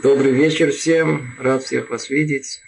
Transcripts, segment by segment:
Добрый вечер всем. Рад всех вас видеть.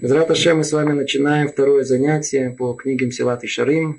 Раташе мы с вами начинаем второе занятие по книге Мсилат и Шарим.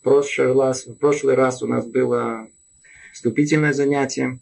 В прошлый, раз, в прошлый раз у нас было вступительное занятие.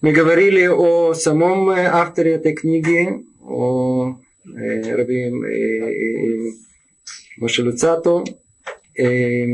Мы говорили о самом авторе этой книги, о э, Раби э, э. Э,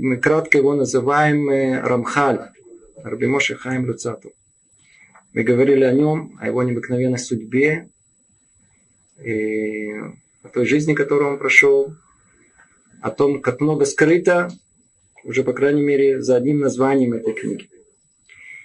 мы кратко его называем э, Рамхаль. Раби Моше Хаим Люцату. Мы говорили о нем, о его необыкновенной судьбе, и о той жизни, которую он прошел, о том, как много скрыто, уже, по крайней мере, за одним названием этой книги.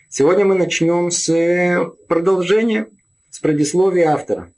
Сегодня мы начнем с продолжения, с предисловия автора.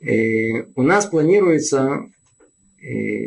И у нас планируется,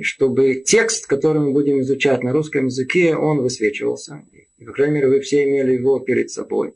чтобы текст, который мы будем изучать на русском языке, он высвечивался. И, по крайней мере, вы все имели его перед собой.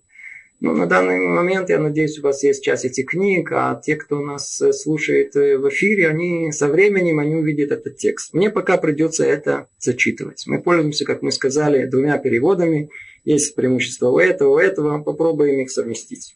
Ну, на данный момент, я надеюсь, у вас есть часть этих книг, а те, кто нас э, слушает э, в эфире, они со временем они увидят этот текст. Мне пока придется это зачитывать. Мы пользуемся, как мы сказали, двумя переводами. Есть преимущество у этого, у этого. Попробуем их совместить.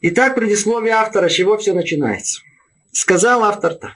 Итак, предисловие автора, с чего все начинается. Сказал автор так.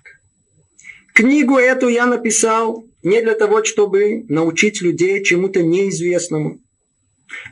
Книгу эту я написал не для того, чтобы научить людей чему-то неизвестному,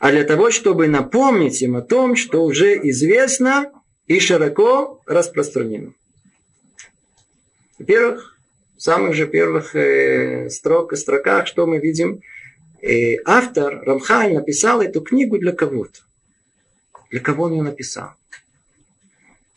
а для того, чтобы напомнить им о том, что уже известно и широко распространено. Во-первых, в самых же первых э, строк, строках, что мы видим, э, автор Рамхаль написал эту книгу для кого-то. Для кого он ее написал?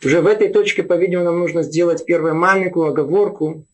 Уже в этой точке, по-видимому, нам нужно сделать первую маленькую оговорку,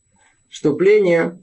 вступление.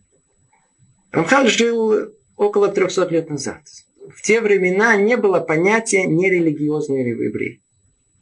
Рамхаль жил около 300 лет назад в те времена не было понятия нерелигиозный еврей.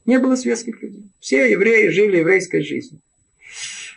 Не было светских людей. Все евреи жили еврейской жизнью.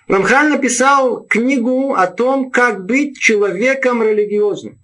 Рамхан написал книгу о том, как быть человеком религиозным.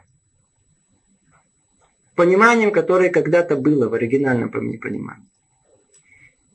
Пониманием, которое когда-то было в оригинальном понимании.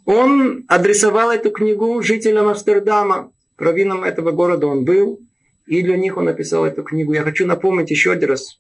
Он адресовал эту книгу жителям Амстердама. Раввином этого города он был. И для них он написал эту книгу. Я хочу напомнить еще один раз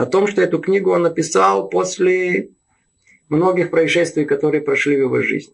о том, что эту книгу он написал после многих происшествий, которые прошли в его жизни.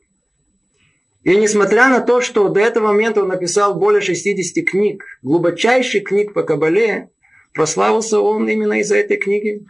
И несмотря на то, что до этого момента он написал более 60 книг, глубочайших книг по Кабале, прославился он именно из-за этой книги.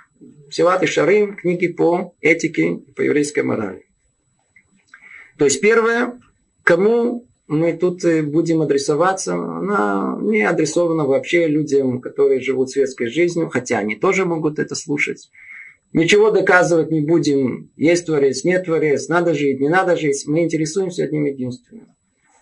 Севат и Шарим, книги по этике, по еврейской морали. То есть первое, кому мы тут будем адресоваться, она не адресована вообще людям, которые живут светской жизнью, хотя они тоже могут это слушать. Ничего доказывать не будем, есть творец, нет творец, надо жить, не надо жить. Мы интересуемся одним единственным.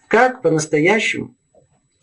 Как по-настоящему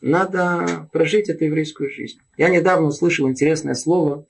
надо прожить эту еврейскую жизнь. Я недавно услышал интересное слово,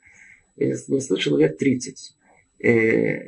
не слышал лет 30, э,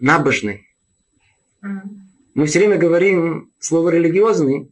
набожный. Мы все время говорим слово религиозный,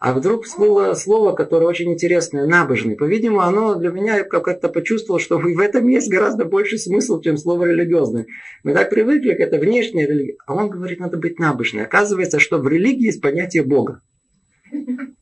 а вдруг всплыло слово, которое очень интересное, набожный. По-видимому, оно для меня как-то почувствовало, что в этом есть гораздо больше смысл, чем слово религиозный. Мы так привыкли к это внешней религии. А он говорит, надо быть набожным. Оказывается, что в религии есть понятие Бога.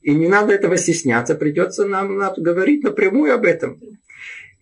И не надо этого стесняться, придется нам говорить напрямую об этом.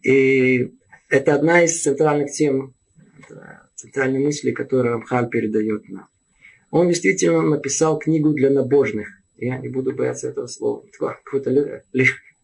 И это одна из центральных тем, центральной мысли, которую Амхаль передает нам. Он действительно написал книгу для набожных. Я не буду бояться этого слова. Какую-то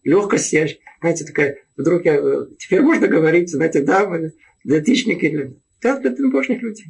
легкость, я, знаете, такая, вдруг я, э, теперь можно говорить, знаете, да, мы для птичники, да, для божьих людей.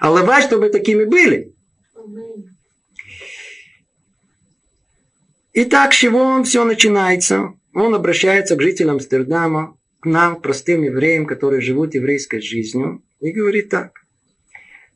А лавай, чтобы такими были. Итак, с чего все начинается? Он обращается к жителям Амстердама, к нам, простым евреям, которые живут еврейской жизнью, и говорит так.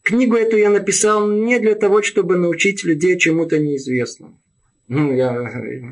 Книгу эту я написал не для того, чтобы научить людей чему-то неизвестному. Ну, я,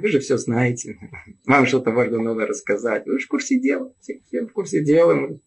вы же все знаете. Вам что-то важно новое рассказать. Вы же в курсе дела. Все, все в курсе дела.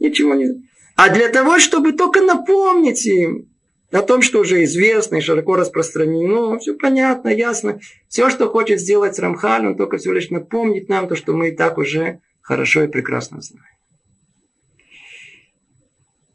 Ничего не... А для того, чтобы только напомнить им о том, что уже известно и широко распространено, ну, все понятно, ясно. Все, что хочет сделать Рамхаль, он только всего лишь напомнит нам то, что мы и так уже хорошо и прекрасно знаем.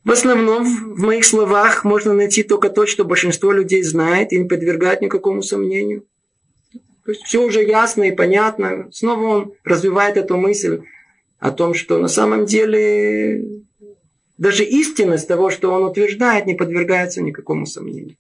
В основном в моих словах можно найти только то, что большинство людей знает и не подвергает никакому сомнению. То есть все уже ясно и понятно. Снова он развивает эту мысль о том, что на самом деле даже истинность того, что он утверждает, не подвергается никакому сомнению.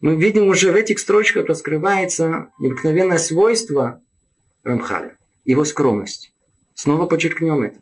Мы видим уже в этих строчках раскрывается необыкновенное свойство Рамхаля, его скромность. Снова подчеркнем это.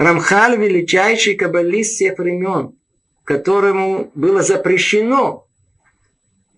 Рамхаль – величайший каббалист всех времен, которому было запрещено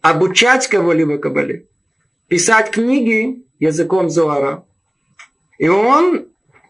обучать кого-либо каббале, писать книги языком Зоара. И он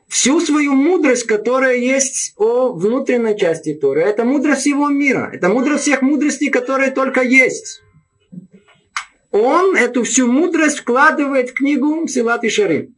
всю свою мудрость, которая есть о внутренней части Торы. Это мудрость всего мира. Это мудрость всех мудростей, которые только есть. Он эту всю мудрость вкладывает в книгу Силат и Шарим.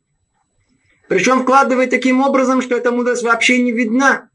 Причем вкладывает таким образом, что эта мудрость вообще не видна.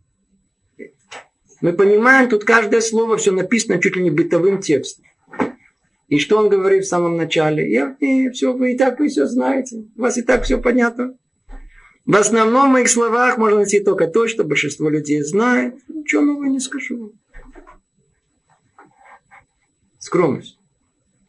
Мы понимаем, тут каждое слово все написано чуть ли не бытовым текстом. И что он говорит в самом начале? Я, и все, вы и так вы все знаете. У вас и так все понятно. В основном в моих словах можно найти только то, что большинство людей знает. Ничего нового не скажу. Скромность.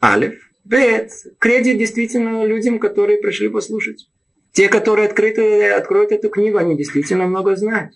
Алиф. Бет. Кредит действительно людям, которые пришли послушать. Те, которые открыты, откроют эту книгу, они действительно много знают.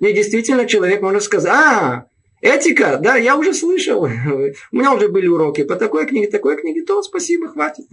И действительно человек может сказать, а, этика, да, я уже слышал. У меня уже были уроки по такой книге, такой книге, то спасибо, хватит.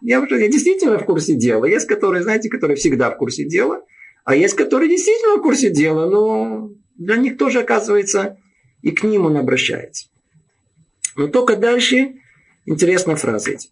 Я уже я действительно в курсе дела. Есть которые, знаете, которые всегда в курсе дела, а есть которые действительно в курсе дела, но для них тоже, оказывается, и к ним он обращается. Но только дальше интересная фраза эти.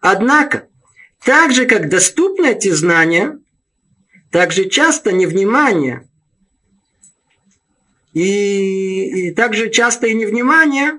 Однако, так же, как доступны эти знания, так же часто невнимание и, и также часто и невнимание,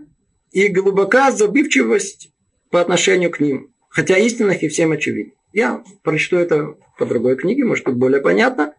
и глубока забывчивость по отношению к ним хотя истинных и всем очевидно. Я прочту это по другой книге, может быть, более понятно.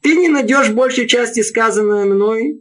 Ты не найдешь большей части сказанной мной,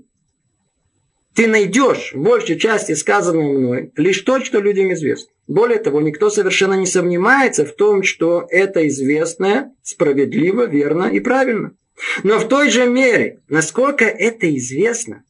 ты найдешь большей части сказанной мной лишь то, что людям известно. Более того, никто совершенно не сомневается в том, что это известное справедливо, верно и правильно. Но в той же мере, насколько это известно,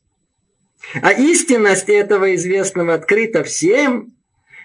а истинность этого известного открыта всем,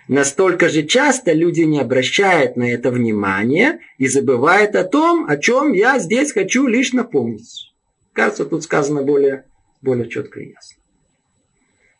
Настолько же часто люди не обращают на это внимания и забывают о том, о чем я здесь хочу лишь напомнить. Кажется, тут сказано более, более четко и ясно.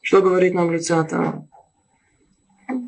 Что говорит нам Люцата?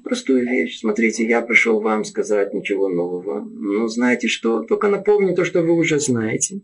Простую вещь. Смотрите, я пришел вам сказать ничего нового. Ну, знаете что? Только напомню то, что вы уже знаете.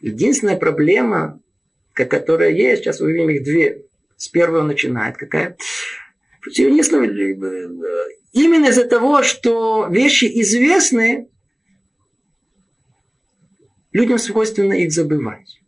Единственная проблема, которая есть, сейчас увидим их две. С первого начинает. Какая? Именно из-за того, что вещи известны, людям свойственно их забывать.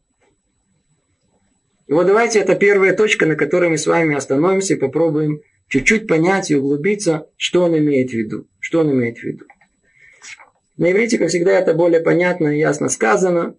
И вот давайте это первая точка, на которой мы с вами остановимся и попробуем чуть-чуть понять и углубиться, что он имеет в виду. Что он имеет в виду. На иврите, как всегда, это более понятно и ясно сказано.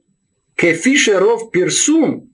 Кефишеров персум,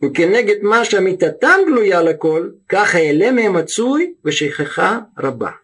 у укенегет маша митатам глуя лаколь, каха элеме мацуй, вешихаха раба.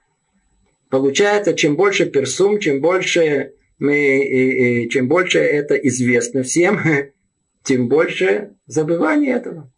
Получается, чем больше персум, чем больше мы, и, и, чем больше это известно всем, тем больше забывания этого.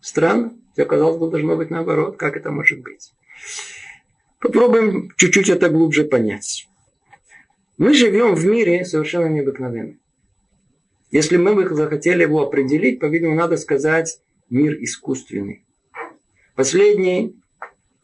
Странно. Все казалось бы, должно быть наоборот. Как это может быть? Попробуем чуть-чуть это глубже понять. Мы живем в мире совершенно необыкновенном. Если мы бы захотели его определить, по-видимому, надо сказать мир искусственный. Последние,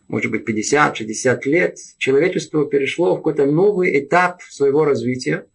может быть, 50-60 лет человечество перешло в какой-то новый этап своего развития,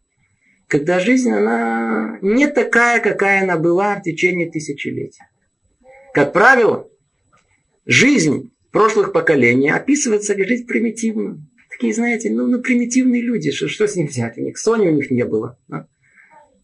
когда жизнь, она не такая, какая она была в течение тысячелетий. Как правило, жизнь прошлых поколений описывается как жизнь примитивную. Такие, знаете, ну, ну примитивные люди, что, что с ним взять? У них Сони у них не было. Да?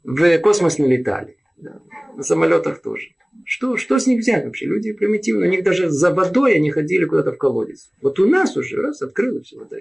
в космос не летали. Да. На самолетах тоже. Что, что с них взять вообще? Люди примитивно. У них даже за водой они ходили куда-то в колодец. Вот у нас уже раз открылась все вода.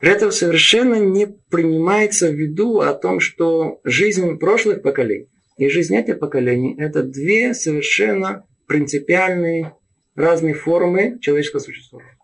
При этом совершенно не принимается в виду о том, что жизнь прошлых поколений и жизнь этих поколений – это две совершенно принципиальные разные формы человеческого существования.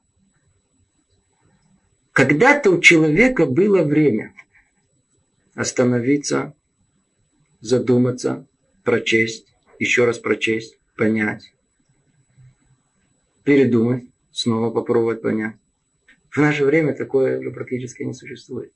Когда-то у человека было время – остановиться, задуматься, прочесть, еще раз прочесть, понять, передумать, снова попробовать понять. В наше время такое уже практически не существует.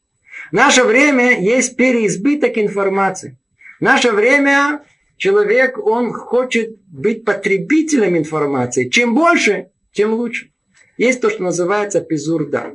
В наше время есть переизбыток информации. В наше время человек, он хочет быть потребителем информации. Чем больше, тем лучше. Есть то, что называется пизурда.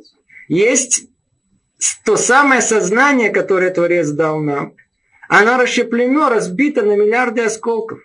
Есть то самое сознание, которое Творец дал нам. Оно расщеплено, разбито на миллиарды осколков.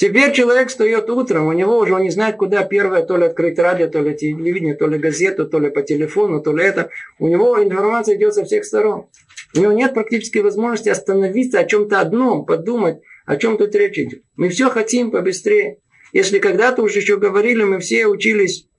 Теперь человек встает утром, у него уже он не знает, куда первое, то ли открыть радио, то ли телевидение, то ли газету, то ли по телефону, то ли это. У него информация идет со всех сторон. У него нет практически возможности остановиться о чем-то одном, подумать, о чем тут речь идет. Мы все хотим побыстрее. Если когда-то уже еще говорили, мы все учились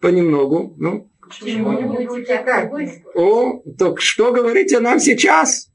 понемногу, ну, о, так что говорите нам сейчас?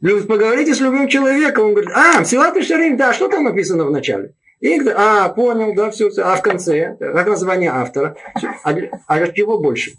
Поговорите с любым человеком, он говорит, а, и Шарим, да, что там написано в начале? И а, понял, да, все, все. А в конце, как название автора, а, а чего больше?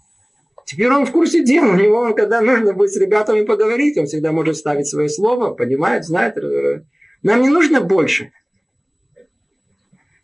Теперь он в курсе дела. У него, когда нужно будет с ребятами поговорить, он всегда может ставить свое слово, понимает, знает. Нам не нужно больше.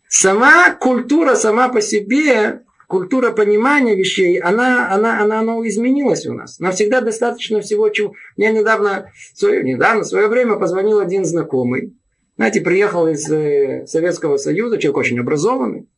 Сама культура сама по себе, культура понимания вещей, она, она, она, она изменилась у нас. Нам всегда достаточно всего, чего... Мне недавно, свое, недавно, в свое время позвонил один знакомый. Знаете, приехал из э, Советского Союза, человек очень образованный,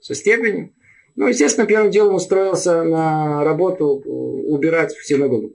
со степенью. Ну, естественно, первым делом устроился на работу э, убирать в синагогу.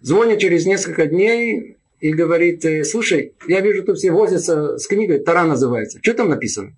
Звонит через несколько дней и говорит, «Э, слушай, я вижу, тут все возятся с книгой, Тара называется. Что там написано?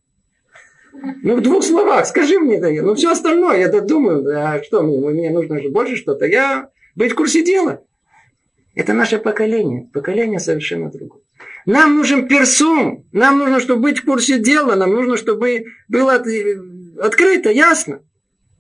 Ну, в двух словах, скажи мне это. Ну, все остальное, я думаю, а что мне, мне нужно же больше что-то. Я быть в курсе дела. Это наше поколение. Поколение совершенно другое. Нам нужен персум. Нам нужно, чтобы быть в курсе дела. Нам нужно, чтобы было Открыто, ясно.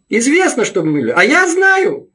Известно, что мы... А я знаю.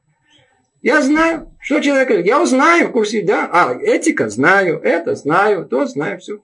Я знаю. Что человек говорит? Я узнаю в курсе, да? А, этика знаю, это знаю, то знаю, все.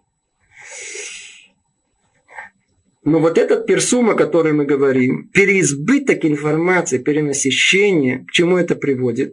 Но вот этот персум, о котором мы говорим, переизбыток информации, перенасыщение, к чему это приводит?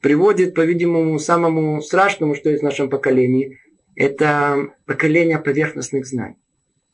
Приводит, по-видимому, самому страшному, что есть в нашем поколении. Это поколение поверхностных знаний.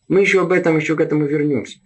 Мы еще об этом, еще к этому вернемся.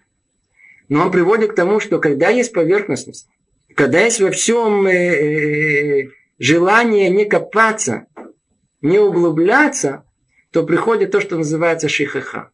Но он приводит к тому, что когда есть поверхностность, когда есть во всем э, э, желание не копаться, не углубляться, то приходит то, что называется шихаха.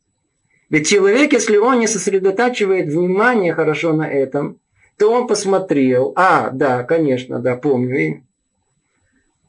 Ведь человек, если он не сосредотачивает внимание хорошо на этом, то он посмотрел, а, да, конечно, да, помню.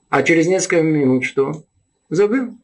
А через несколько минут что? Забыл.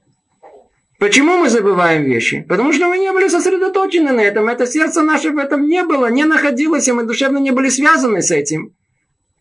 Почему мы забываем вещи? Потому что мы не были сосредоточены на этом. Это сердце наше в этом не было, не находилось, и мы душевно не были связаны с этим.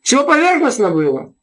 Все поверхностно было.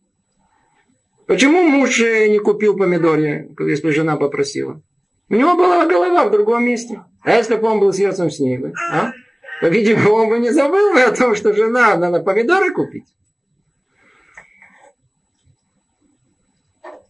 Почему муж э, не купил помидоры, если жена попросила? У него была голова в другом месте. А если бы он был сердцем с ней? А? По-видимому, он бы не забыл бы о том, что жена надо помидоры купить.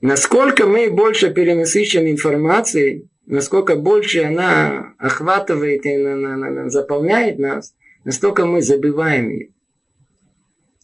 Насколько мы больше перенасыщены информацией, насколько больше она охватывает и заполняет нас, настолько мы забываем ее.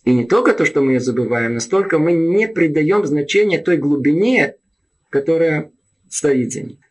И не только то, что мы ее забываем, настолько мы не придаем значения той глубине, которая стоит за ней.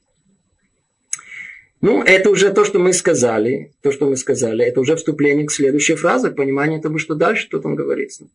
Ну, это уже то, что мы сказали. То, что мы сказали, это уже вступление к следующей фразе, понимание того, что дальше, что там говорится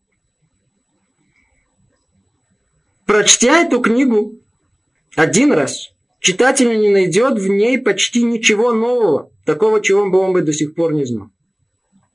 прочтя эту книгу один раз, читатель не найдет в ней почти ничего нового, такого, чего бы он бы до сих пор не знал.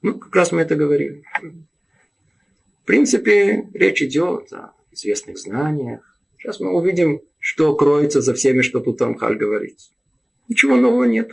Ну, как раз мы это говорили. В принципе, речь идет о известных знаниях. Сейчас мы увидим, что кроется за всеми, что тут Рамхаль говорит. Ничего нового нет.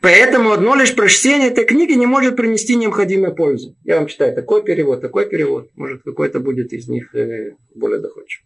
Поэтому одно лишь прочтение этой книги не может принести необходимой пользы. Я вам читаю такой перевод, такой перевод. Может, какой-то будет из них э, более доходчив.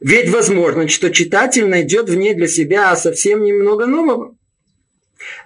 Ведь возможно, что читатель найдет в ней для себя совсем немного нового.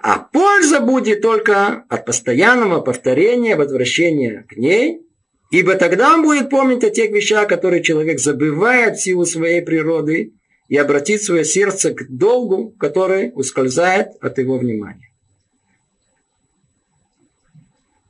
А польза будет только от постоянного повторения, возвращения к ней, ибо тогда он будет помнить о тех вещах, которые человек забывает в силу своей природы, и обратить свое сердце к долгу, который ускользает от его внимания.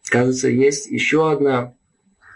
Кажется, есть еще одна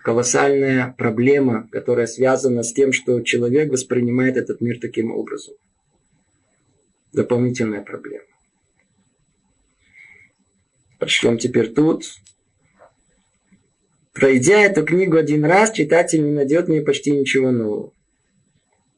колоссальная проблема, которая связана с тем, что человек воспринимает этот мир таким образом. Дополнительная проблема. Прочтем теперь тут. Пройдя эту книгу один раз, читатель не найдет в ней почти ничего нового.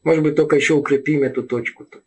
Может быть, только еще укрепим эту точку тут.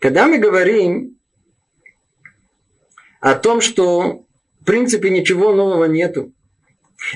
Когда мы говорим о том, что в принципе ничего нового нету,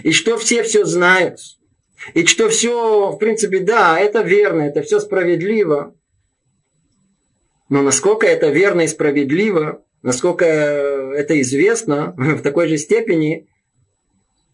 и что все все знают, и что все, в принципе, да, это верно, это все справедливо, но насколько это верно и справедливо, насколько это известно в такой же степени,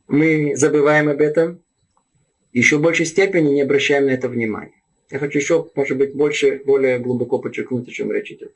мы забываем об этом, еще в большей степени не обращаем на это внимания. Я хочу еще, может быть, больше, более глубоко подчеркнуть, о чем речь идет.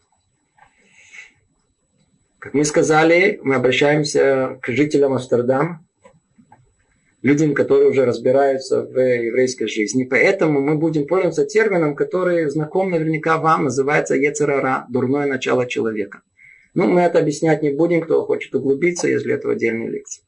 Как мы сказали, мы обращаемся к жителям Амстердама, людям, которые уже разбираются в еврейской жизни. Поэтому мы будем пользоваться термином, который знаком наверняка вам, называется Ецерара, дурное начало человека. Ну, мы это объяснять не будем, кто хочет углубиться, если это в лекции.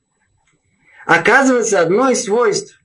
Оказывается, одно из свойств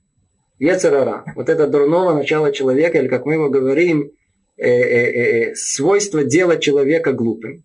Ецерара, вот это дурного начала человека, или как мы его говорим, э, э, э, свойство делать человека глупым,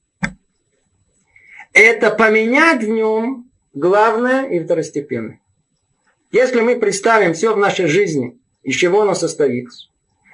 это поменять в нем главное и второстепенное. Если мы представим все в нашей жизни, из чего оно состоит,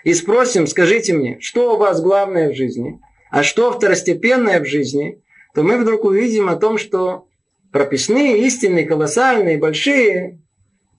и спросим, скажите мне, что у вас главное в жизни, а что второстепенное в жизни, то мы вдруг увидим о том, что прописные, истинные, колоссальные, большие,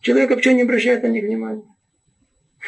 Человек вообще не обращает на них внимания.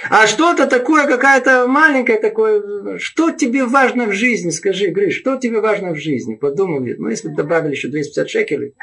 А что-то такое, какая-то маленькая такое, что тебе важно в жизни, скажи, Гриш, что тебе важно в жизни? Подумали, ну если добавили еще 250 шекелей,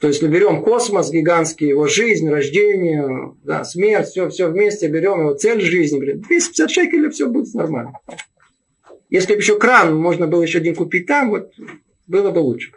то если берем космос гигантский, его жизнь, рождение, да, смерть, все, все вместе берем, его цель жизни, говорит, 250 шекелей, все будет нормально. Если бы еще кран можно было еще один купить там, вот было бы лучше.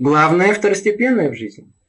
Главное второстепенное в жизни –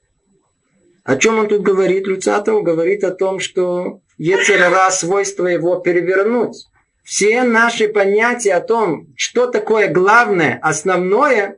о чем он тут говорит? Люцатов говорит о том, что Ецерара свойство его перевернуть. Все наши понятия о том, что такое главное, основное,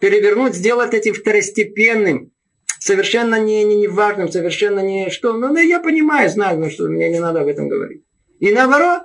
перевернуть, сделать этим второстепенным, совершенно не, не, не важным, совершенно не что. Ну, ну, я понимаю, знаю, что мне не надо об этом говорить. И наоборот,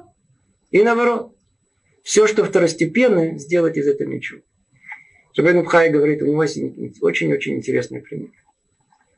и наоборот. Все, что второстепенное, сделать из этого ничего. Шабен Бхай говорит, у него очень-очень интересный пример.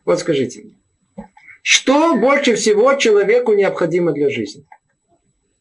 Вот скажите мне. Что больше всего человеку необходимо для жизни?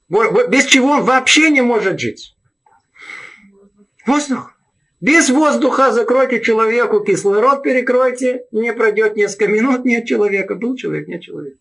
Без чего он вообще не может жить? Воздух. Без воздуха закройте человеку кислород, перекройте, не пройдет несколько минут, нет человека. Был человек, нет человека.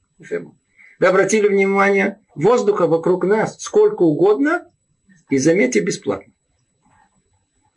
Вы обратили внимание, воздуха вокруг нас сколько угодно, и заметьте, бесплатно.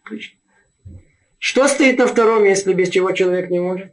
Отлично. Что стоит на втором месте, без чего человек не может?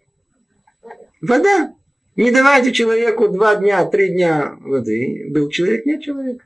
Вода. Не давайте человеку два дня, три дня воды. Был человек, нет человека.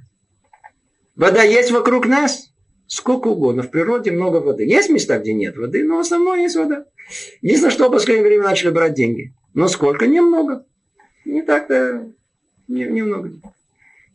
Вода есть вокруг нас. Сколько угодно. В природе много воды. Есть места, где нет воды, но в основном есть вода. Единственное, что в последнее время начали брать деньги. Но сколько? Немного. Не так-то не, немного.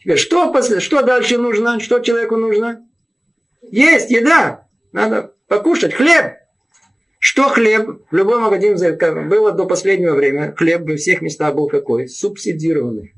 Теперь, что, после, что дальше нужно? Что человеку нужно? Есть еда. Надо покушать. Хлеб. Что хлеб? В любом магазине было до последнего времени. Хлеб во всех местах был какой? Субсидированный.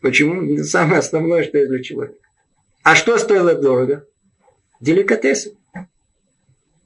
Почему? Самое основное, что есть для человека. А что стоило дорого? Деликатесы.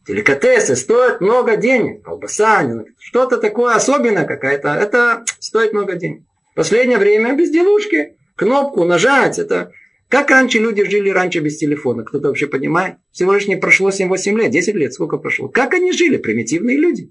Деликатесы стоят много денег. Колбаса, что-то такое особенное какая-то. Это стоит много денег. Последнее время безделушки. Кнопку нажать. Это как раньше люди жили раньше без телефона? Кто-то вообще понимает? Всего лишь не прошло 7-8 лет, 10 лет. Сколько прошло? Как они жили? Примитивные люди.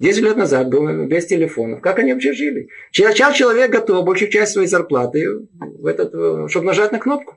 10 лет назад было без телефонов. Как они вообще жили? Сейчас человек готов большую часть своей зарплаты в этот, э, чтобы нажать на кнопку.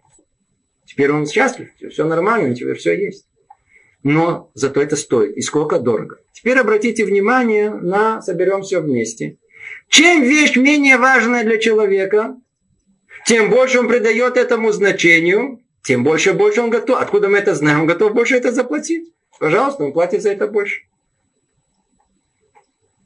Теперь он счастлив, все нормально, теперь все есть. Но зато это стоит. И сколько дорого. Теперь обратите внимание на, соберем все вместе. Чем вещь менее важная для человека, тем больше он придает этому значению, тем больше больше он готов. Откуда мы это знаем? Он готов больше это заплатить. Пожалуйста, он платит за это больше.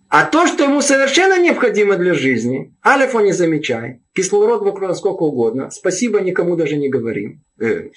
А то, что ему совершенно необходимо для жизни, алиф он не замечает. Кислород вокруг сколько угодно. Спасибо никому даже не говорим. Э,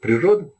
природа.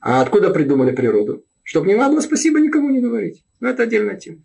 А откуда придумали природу? Чтобы не надо спасибо никому не говорить. Но это отдельная тема.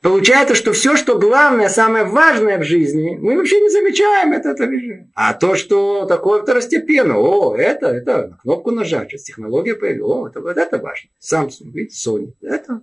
Получается, что все, что главное, самое важное в жизни, мы вообще не замечаем это, это А то, что такое второстепенно, о, это, это, кнопку нажать, сейчас технология появилась, о, это, вот это важно. Samsung, видите, Sony, это,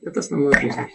это основное в жизни.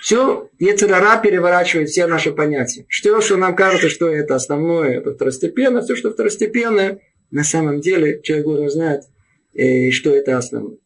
Все, Ецерара переворачивает все наши понятия. Что, что нам кажется, что это основное, это второстепенно, все, что второстепенное, на самом деле человек должен знать, э, что это основное.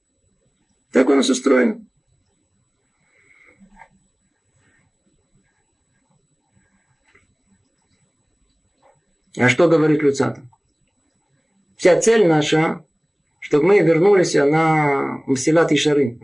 Так у нас устроено. А что говорит Люцата? Вся цель наша, чтобы мы вернулись на Мсилат и Шары,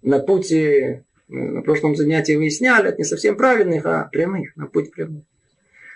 на пути, на прошлом занятии выясняли, это не совсем правильных, а прямых, на путь прямых.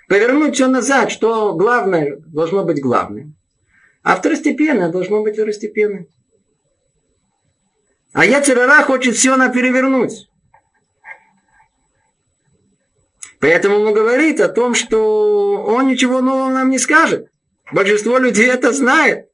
Повернуть все назад, что главное должно быть главным. А второстепенное должно быть второстепенным. А я Яцерара хочет все на перевернуть. Поэтому он говорит о том, что он ничего нового нам не скажет. Большинство людей это знает.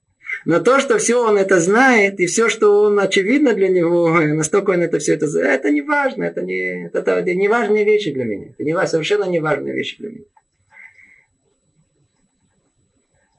Но то, что все он это знает, и все, что он очевидно для него, настолько он это все это знает, это не важно, это не, это, это не важные вещи для меня. Это не, совершенно не важные вещи для меня.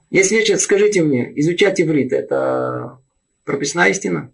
Если вечер, скажите мне, изучать иврит, это прописная истина?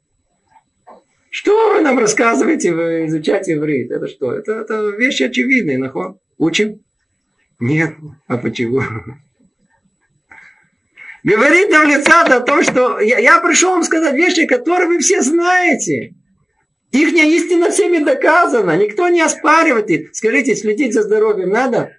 Что вы нам рассказываете, вы изучать иврит? Это что? Это, это вещи очевидные, наход. Учим? Нет. А почему? Говорит нам лица о том, что я, я пришел вам сказать вещи, которые вы все знаете. Их истина всеми доказана. Никто не оспаривает их. Скажите, следить за здоровьем надо?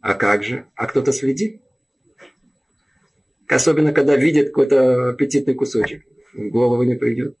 А как же? А кто-то следит? Особенно, когда видит какой-то аппетитный кусочек. В голову не придет.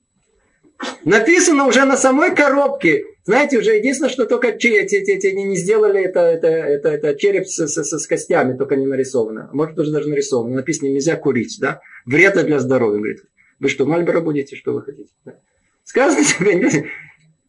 Написано уже на самой коробке. Знаете, уже единственное, что только эти, эти, эти не сделали, это, это, это, это череп с, с, с, костями, только не нарисовано. Может, тоже даже нарисовано. Написано, нельзя курить, да? Вредно для здоровья. Говорит, вы что, Мальборо будете, что вы хотите? Да? Сказано тебе,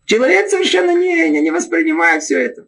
человек совершенно не, не, не воспринимает все это.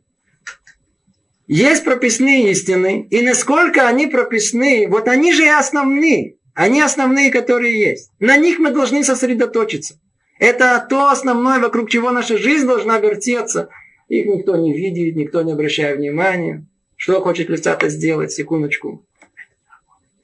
Есть прописные истины, и насколько они прописные, вот они же и основные. Они основные, которые есть. На них мы должны сосредоточиться. Это то основное, вокруг чего наша жизнь должна вертеться. Их никто не видит, никто не обращает внимания. Что хочет лица-то сделать? Секундочку.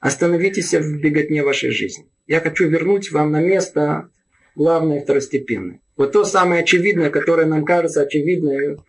Остановитесь в беготне вашей жизни. Я хочу вернуть вам на место главное второстепенное. Вот то самое очевидное, которое нам кажется очевидным.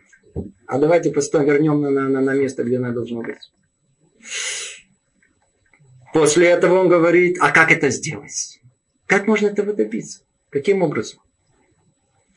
А давайте просто вернем на, на, на место, где оно должно быть. После этого он говорит, а как это сделать? Как можно этого добиться? Каким образом?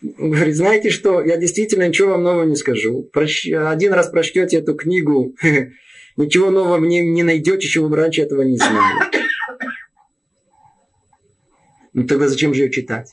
Говорит, знаете что, я действительно ничего вам нового не скажу. Один раз прочтете эту книгу, ничего нового мне не найдете, чего вы раньше этого не знали. Ну тогда зачем же ее читать?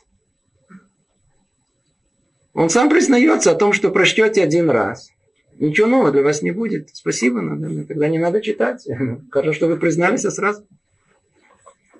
Он сам признается о том, что прочтете один раз. Ничего нового для вас не будет. Спасибо, надо, тогда не надо читать. Хорошо, что вы признались сразу.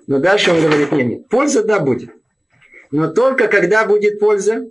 Но дальше он говорит, нет, нет, польза да будет но только когда будет польза.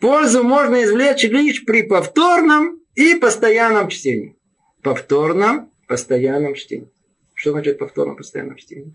Пользу можно извлечь лишь при повторном и постоянном чтении. Повторном, постоянном чтении. Что значит повторном, постоянном чтении?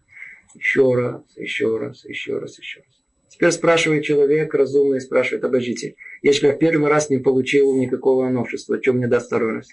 Еще раз, еще раз, еще раз, еще раз. Теперь спрашивает человек разумный, спрашивает, обождите, если я в первый раз не получил никакого новшества, что мне даст второй раз?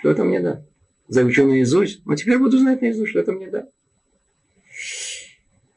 Что это мне даст? Заучу наизусть? Ну, теперь буду знать наизусть, что это мне даст.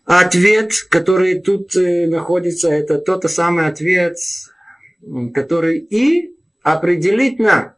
Ответ, который тут э, находится, это тот самый ответ, который и определит нам,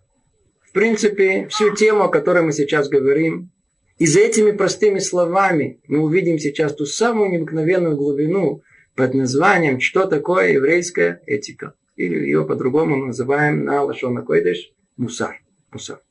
в принципе, всю тему, о которой мы сейчас говорим. И за этими простыми словами мы увидим сейчас ту самую необыкновенную глубину под названием «Что такое еврейская этика?» Или ее по-другому называем на Лашона Койдеш мусар. мусар.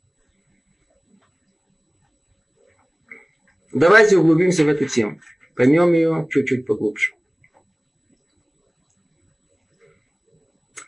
Давайте углубимся в эту тему. Поймем ее чуть-чуть поглубже.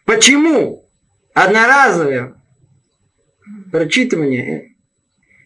Почему одноразовое прочитывание,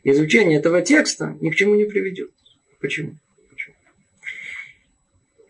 изучение этого текста ни к чему не приведет? Почему? Почему?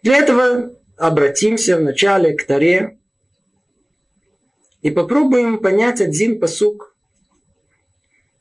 Для этого обратимся вначале к Таре и попробуем понять один посук,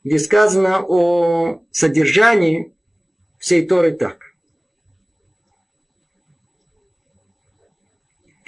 где сказано о содержании всей Торы так.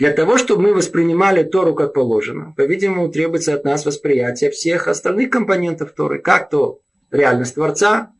Для того, чтобы мы воспринимали Тору как положено, по-видимому, требуется от нас восприятие всех остальных компонентов Торы, как то реальность Творца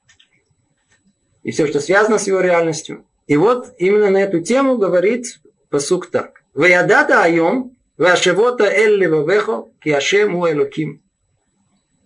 и все, что связано с его реальностью. И вот именно на эту тему говорит посук так. Ваядата айом Вашевота элли вавехо киашем у элоким.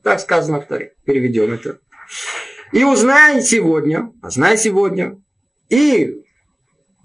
Так сказано в Таре. Переведем это. И узнай сегодня, познай сегодня, и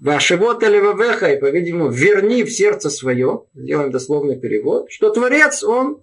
Вашевота левавеха, и, по-видимому, верни в сердце свое, сделаем дословный перевод, что Творец, Он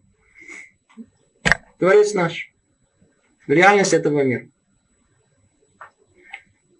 Творец наш. Реальность этого мира.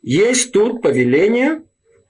Есть тут повеление,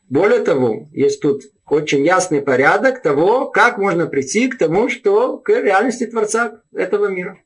более того, есть тут очень ясный порядок того, как можно прийти к тому, что к реальности Творца этого мира.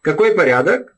Какой порядок?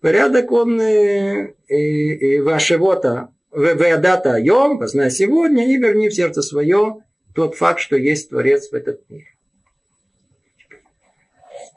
Порядок он э, э, э, вашего-то, веадата йом, познай сегодня, и верни в сердце свое тот факт, что есть Творец в этот мир.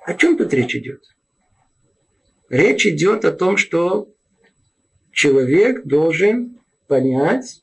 О чем тут речь идет? Речь идет о том, что человек должен понять,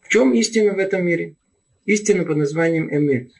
в чем истина в этом мире. Истина под названием эмет.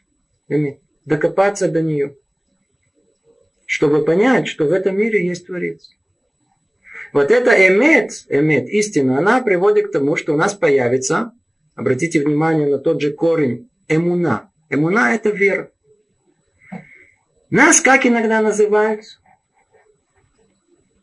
эмет. Докопаться до нее. Чтобы понять, что в этом мире есть Творец. Вот это эмет, эмет, истина, она приводит к тому, что у нас появится, обратите внимание на тот же корень, эмуна. Эмуна – это вера. Нас как иногда называют?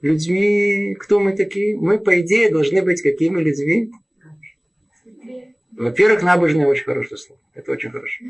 людьми, кто мы такие? Мы, по идее, должны быть какими людьми? Во-первых, набожные очень хорошее слово. Это очень хорошо.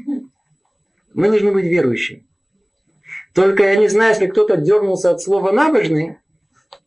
Мы должны быть верующими. Только я не знаю, если кто-то дернулся от слова набожный,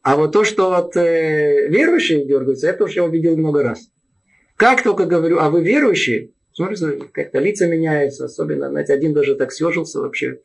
а вот то, что от э, верующие дергаются, это уж я увидел много раз. Как только говорю, а вы верующие, смотрите, как-то лица меняются, особенно, знаете, один даже так съежился вообще.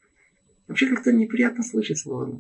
Вообще как-то неприятно слышать слово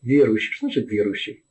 верующий. Что значит верующий?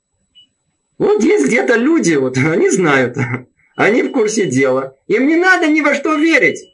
Вот есть где-то люди, вот они знают, они в курсе дела. Им не надо ни во что верить.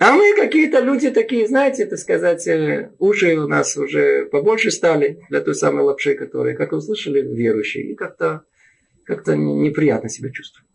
А мы какие-то люди такие, знаете, так сказать, э, уши у нас уже побольше стали для той самой лапши, которые, как услышали, верующие. И как-то как неприятно себя чувствуют.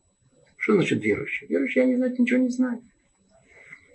Что значит? Верующий, я не знаю, ничего не знаю.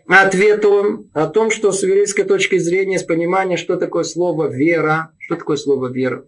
Ответ он о том, что с еврейской точки зрения, с понимания, что такое слово вера, что такое слово вера,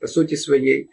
по сути своей,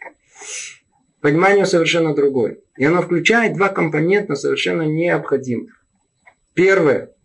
понимание совершенно другое. И оно включает два компонента совершенно необходимых. Первое –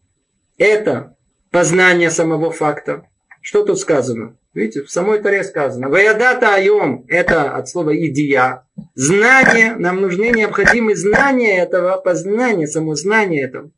это познание самого факта. Что тут сказано? Видите, в самой Таре сказано. Ваядата айом – это от слова идия. Знание, нам нужны необходимые знания этого, познание, само знание этого.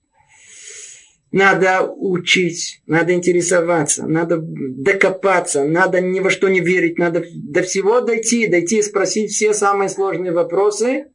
Надо учить, надо интересоваться, надо докопаться, надо ни во что не верить, надо до всего дойти, дойти и спросить все самые сложные вопросы,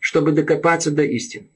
чтобы докопаться до истины.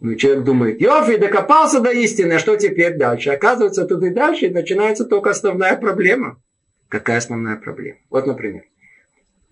Ну, человек думает, Йофи, докопался до истины, а что теперь дальше? Оказывается, тут и дальше начинается только основная проблема. Какая основная проблема? Вот, например,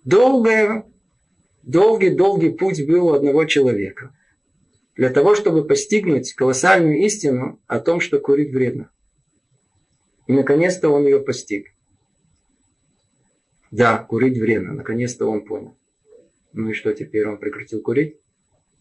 долгое, долгий-долгий путь был у одного человека – для того, чтобы постигнуть колоссальную истину о том, что курить вредно. И наконец-то он ее постиг. Да, курить вредно. Наконец-то он понял. Ну и что теперь? Он прекратил курить?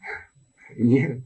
Нет.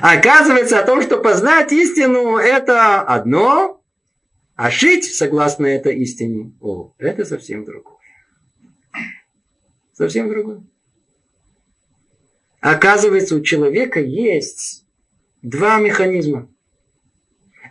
Оказывается, о том, что познать истину, это одно, а жить согласно этой истине, о, это совсем другое. Совсем другое. Оказывается, у человека есть два механизма.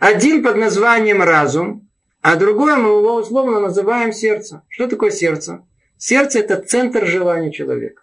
Один под названием разум, а другой мы его условно называем сердце. Что такое сердце? Сердце – это центр желания человека.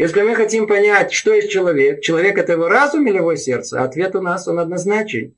Если мы хотим понять, что есть человек, человек – это его разум или его сердце, ответ у нас, он однозначный.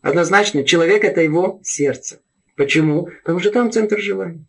Однозначно, человек – это его сердце. Почему? Потому что там центр желания.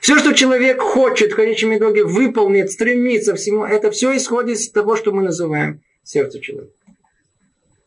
Все, что человек хочет в конечном итоге выполнить, стремится всему, это все исходит из того, что мы называем сердце человека.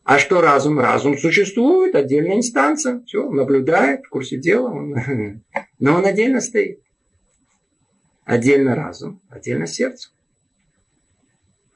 А что разум? Разум существует, отдельная инстанция, все, наблюдает в курсе дела, он, но он отдельно стоит. Отдельно разум, отдельно сердце.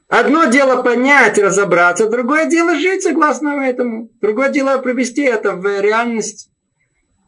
Одно дело понять, разобраться, другое дело жить согласно этому. Другое дело привести это в реальность,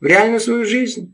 в реальную свою жизнь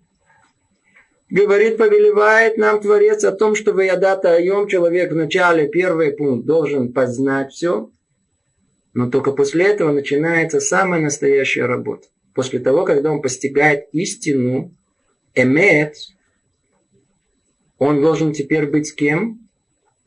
говорит, повелевает нам Творец о том, что в Ядата Айом человек в начале, первый пункт, должен познать все, но только после этого начинается самая настоящая работа. После того, когда он постигает истину, эмет, он должен теперь быть кем?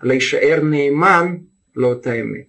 Лейшаэр нейман лота эмет.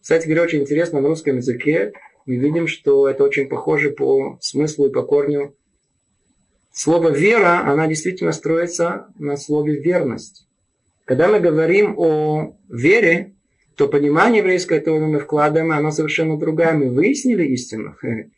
Кстати говоря, очень интересно на русском языке мы видим, что это очень похоже по смыслу и по корню. Слово «вера», она действительно строится на слове «верность». Когда мы говорим о вере, то понимание еврейское, которое мы вкладываем, оно совершенно другое. Мы выяснили истину.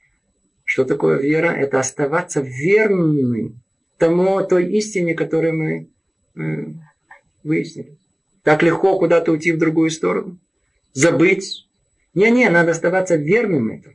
Что такое вера? Это оставаться верным тому, той истине, которую мы э, выяснили. Так легко куда-то уйти в другую сторону. Забыть. Не-не, надо оставаться верным этому.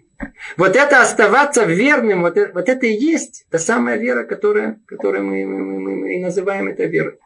Вот это оставаться верным, вот это, вот это и есть та самая вера, которая, которую мы, мы, мы, мы и называем это верой.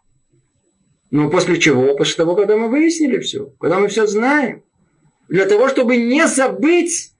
Но после чего? После того, когда мы выяснили все, когда мы все знаем. Для того, чтобы не забыть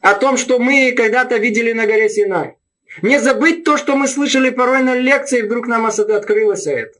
о том, что мы когда-то видели на горе Синай. Не забыть то, что мы слышали порой на лекции, и вдруг нам открылось это.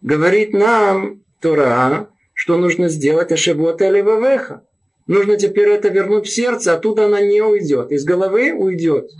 Говорит нам Тора, что нужно сделать Ашебота или Вавеха. Нужно теперь это вернуть в сердце, оттуда она не уйдет. Из головы уйдет.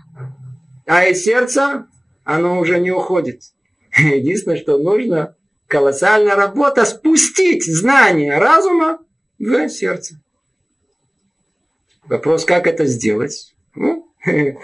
А из сердца оно уже не уходит. Единственное, что нужно, колоссальная работа спустить знание разума в сердце. Вопрос, как это сделать? Ну,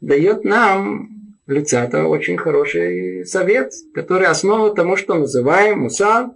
дает нам Люцата очень хороший совет, который основа тому, что называем мусар,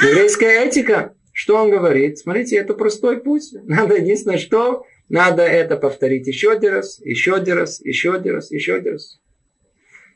еврейская этика. Что он говорит? Смотрите, это простой путь. Надо единственное, что надо это повторить еще один раз, еще один раз, еще один раз, еще один раз.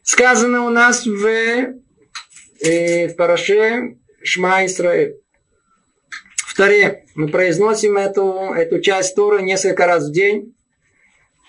Сказано у нас в, э, в Параше Шма Исраэль. Второе. Мы произносим эту, эту часть Торы несколько раз в день.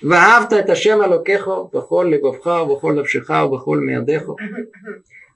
ואהבת את השם אלוקיך בכל לבבך ובכל נפשך ובכל מידיך.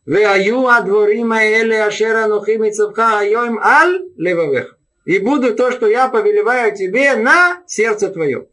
והיו הדבורים האלה אשר אנוכי מצווך היום על לבביך. И буду то, что я повелеваю тебе на сердце твое.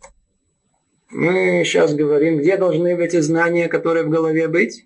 Мы сейчас говорим, где должны быть эти знания, которые в голове быть?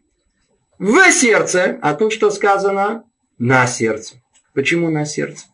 В сердце. А тут что сказано? На сердце. Почему на сердце?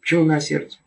Почему на сердце?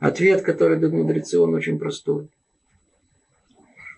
Ответ, который дают мудрецы, он очень простой.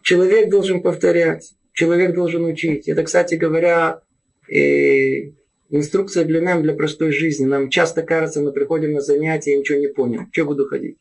Человек должен повторять, человек должен учить. Это, кстати говоря, э, инструкция для нам, для простой жизни. Нам часто кажется, мы приходим на занятия и ничего не понял. Что буду ходить?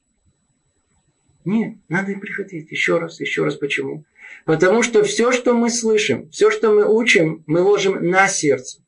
Нет, надо и приходить. Еще раз, еще раз. Почему? Потому что все, что мы слышим, все, что мы учим, мы ложим на сердце.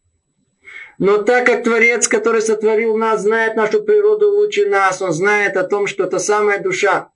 Но так как Творец, который сотворил нас, знает нашу природу лучше нас, он знает о том, что та самая душа,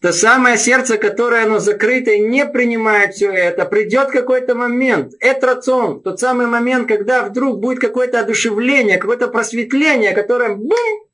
то самое сердце, которое оно закрыто и не принимает все это, придет какой-то момент, этрацон, тот самый момент, когда вдруг будет какое-то одушевление, какое-то просветление, которое бум,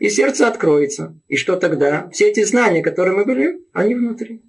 и сердце откроется. И что тогда? Все эти знания, которые мы были, они внутри.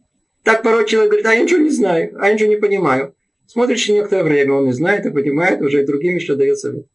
Так порой человек говорит, а я ничего не знаю, а я ничего не понимаю. Смотришь некоторое время, он и знает, и понимает, уже и другим еще дает совет.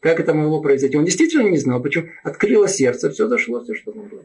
Как это могло произойти? Он действительно не знал, почему. Открыло сердце, все зашло, все, что могло.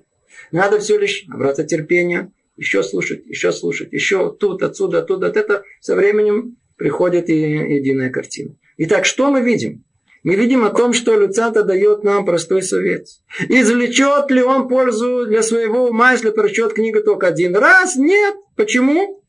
Надо все лишь набраться терпения, еще слушать, еще слушать, еще тут, отсюда, оттуда. От это со временем приходит и единая картина. Итак, что мы видим? Мы видим о том, что Люцата дает нам простой совет. Извлечет ли он пользу для своего ума, если прочет книгу только один раз? Нет. Почему?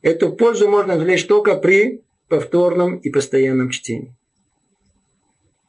Эту пользу можно извлечь только при повторном и постоянном чтении.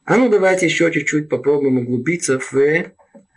А ну давайте еще чуть-чуть попробуем углубиться в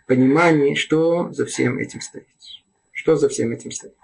понимании, что за всем этим стоит. Что за всем этим стоит.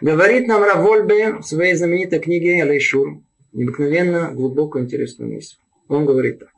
Говорит нам Равольбе в своей знаменитой книге Алейшур необыкновенно глубокую интересную мысль. Он говорит так.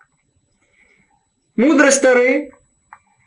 Мудрость старые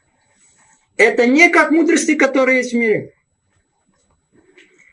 – это не как мудрости, которые есть в мире.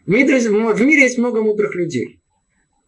Мире, в мире есть много мудрых людей.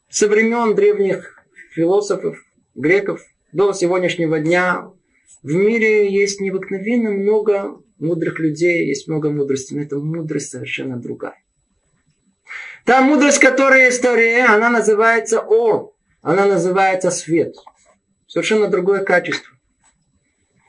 Со времен древних философов, греков до сегодняшнего дня в мире есть необыкновенно много мудрых людей, есть много мудрости, но эта мудрость совершенно другая. Та мудрость, которая Торе, она называется Ор, она называется свет. Совершенно другое качество.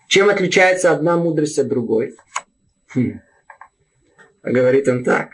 Чем отличается одна мудрость от другой? Хм. А говорит он так.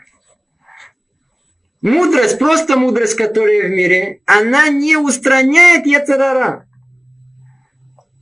Мудрость, просто мудрость, которая в мире, она не устраняет Яцерара.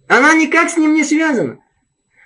Она никак с ним не связана.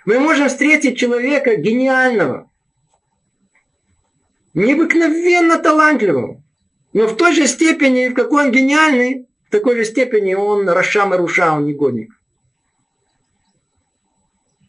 Мы можем встретить человека гениального, необыкновенно талантливого, но в той же степени, в какой он гениальный, в такой же степени он Рашам и он негодник.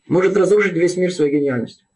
Может разрушить весь мир своей гениальностью.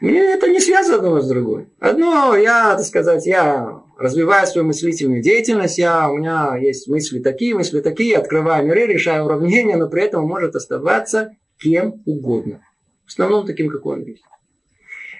Мне это не связано одно с другой. Одно, я, так сказать, я развиваю свою мыслительную деятельность, я, у меня есть мысли такие, мысли такие, открываю миры, решаю уравнения, но при этом может оставаться кем угодно. В основном таким, как он есть.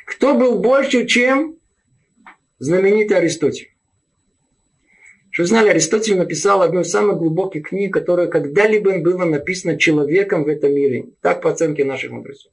Кто был больше, чем знаменитый Аристотель? Что знали, Аристотель написал одну из самых глубоких книг, которая когда-либо было написана человеком в этом мире. Так по оценке наших мудрецов.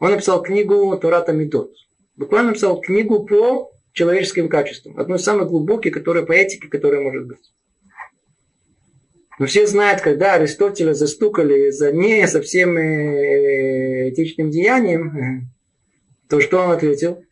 Он написал книгу Турата Медот. Буквально написал книгу по человеческим качествам. Одну из самых глубоких, которая по этике, которая может быть. Но все знают, когда Аристотеля застукали за не совсем э, этичным деянием, то что он ответил?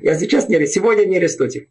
Я сейчас не, сегодня не Аристотель.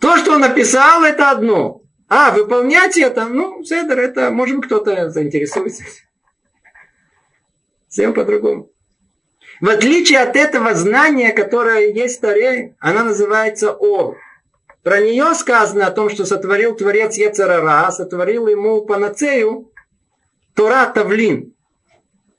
То, что он написал, это одно. А, выполнять это, ну, Седер, это, может быть, кто-то заинтересуется. Всем по-другому. В отличие от этого знания, которое есть в Таре, она называется Ор. Про нее сказано о том, что сотворил Творец Ецарара, сотворил ему панацею Тора Тавлин.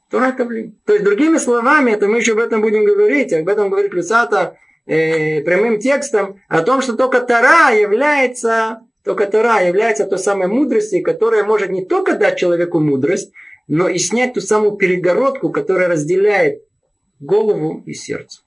Тора Тавлин. То есть, другими словами, это мы еще об этом будем говорить, об этом говорит Люсата э, прямым текстом, о том, что только Тора является, только Тора является той самой мудростью, которая может не только дать человеку мудрость, но и снять ту самую перегородку, которая разделяет голову и сердце.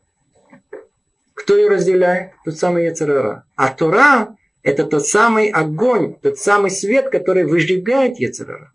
Кто ее разделяет? Тот самый Яцерара. А Тора – это тот самый огонь, тот самый свет, который выжигает Яцерара.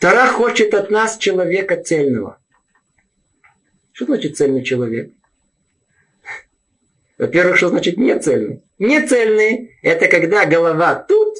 Тора хочет от нас человека цельного. Что значит цельный человек? Во-первых, что значит нецельный? Нецельный – это когда голова тут,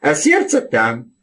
а сердце там.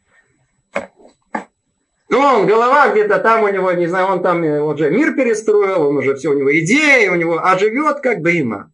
Ну, он, голова где-то там у него, не знаю, он там он уже мир перестроил, он уже все, у него идеи, у него, а живет как бейма.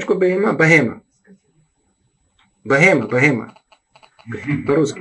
Что бейма? Богема. Богема, богема. По-русски.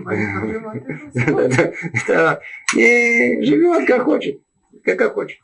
И живет как хочет. Как хочет.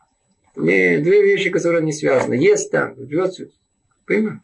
Не, две вещи, которые не связаны. Есть там, живет все. Понимаешь?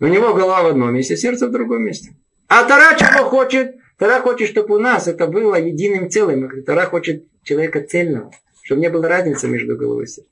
У него голова в одном месте, сердце в другом месте. А Тара чего хочет? Тара хочет, чтобы у нас это было единым целым. Тара хочет человека цельного, чтобы не было разницы между головой и сердцем.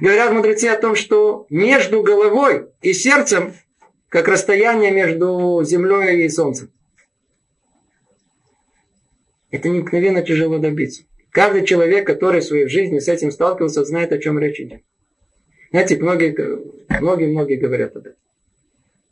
Говорят мудрецы о том, что между головой и сердцем, как расстояние между землей и солнцем. Это необыкновенно тяжело добиться. Каждый человек, который в своей жизни с этим сталкивался, знает, о чем речь идет. Знаете, многие, многие, многие говорят об этом.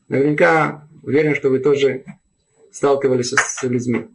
Наверняка уверен, что вы тоже сталкивались с, людьми.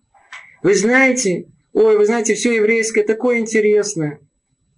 Вы знаете, ой, вы знаете, все еврейское такое интересное.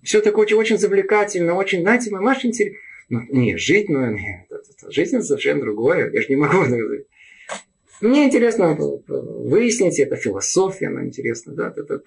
Все такое очень, очень завлекательно, очень, знаете, мамаш интересно. Ну, не, жить, ну, жизнь совершенно другое. Я же не могу мне интересно выяснить, это философия, она интересна, да, это,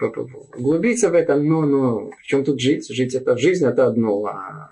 углубиться в это, но, но, в чем тут жить? Жить это, жизнь это одно, а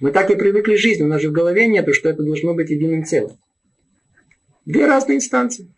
мы так и привыкли к жизни, у нас же в голове нету, что это должно быть единым целым. Две разные инстанции.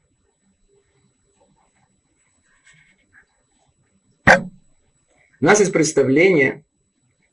У нас есть представление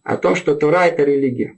о том, что Тора это религия.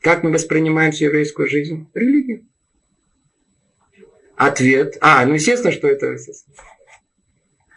Как мы воспринимаем всю еврейскую жизнь? Религия. Ответ. А, ну естественно, что это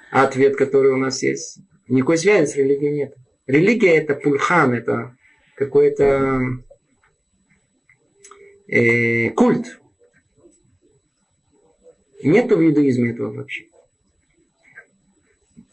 ответ, который у нас есть. Никакой связи с религией нет. Религия это пульхан, это какой-то э, культ. Нету в иудаизме этого вообще.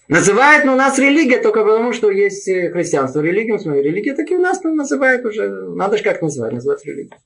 Называют ну, у нас религия только потому, что есть э, христианство. Религия, смотри, религия таки у нас ну, называют уже. Надо же как называть, называть религию.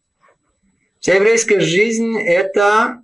Вся еврейская жизнь это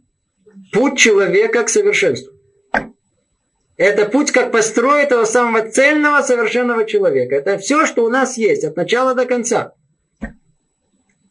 путь человека к совершенству. Это путь, как построить этого самого цельного, совершенного человека. Это все, что у нас есть, от начала до конца.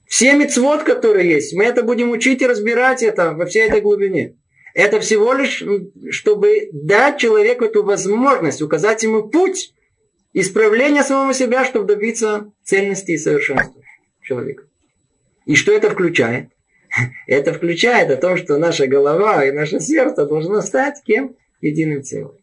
Все мецвод, которые есть, мы это будем учить и разбирать это во всей этой глубине. Это всего лишь, чтобы дать человеку эту возможность, указать ему путь исправления самого себя, чтобы добиться цельности и совершенства человека. И что это включает? Это включает о том, что наша голова и наше сердце должно стать кем? Единым целым.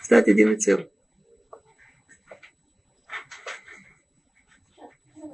Стать единым целым.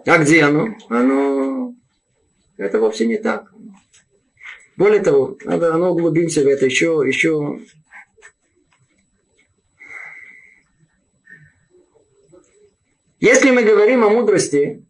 А где оно? Оно... Это вовсе не так. Более того, надо, оно углубимся в это еще, еще Если мы говорим о мудрости,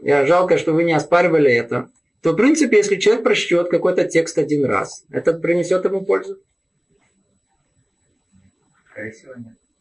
я жалко, что вы не оспаривали это, то, в принципе, если человек прочтет какой-то текст один раз, это принесет ему пользу?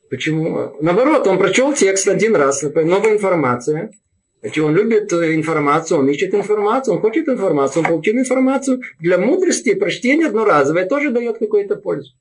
Почему? Наоборот, он прочел текст один раз, новая информация – Значит, он любит информацию, он ищет информацию, он хочет информацию, он получил информацию. Для мудрости прочтение одноразовое тоже дает какую-то пользу.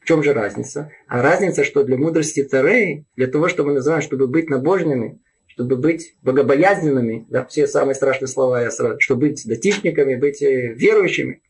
В чем же разница? А разница, что для мудрости Тарей, для того, чтобы мы называем, чтобы быть набожными, чтобы быть богобоязненными, да, все самые страшные слова я сразу, чтобы быть датишниками, быть э, верующими.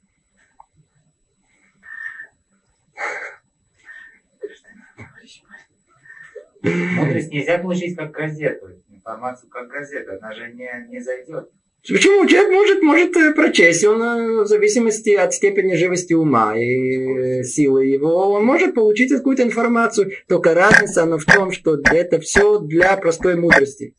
Мудрость нельзя получить как газету, информацию как газету, она же не, не зайдет. Почему? Человек может, может э, прочесть, он э, в зависимости от степени живости ума и силы его, он может получить какую-то информацию. Только разница она в том, что это все для простой мудрости.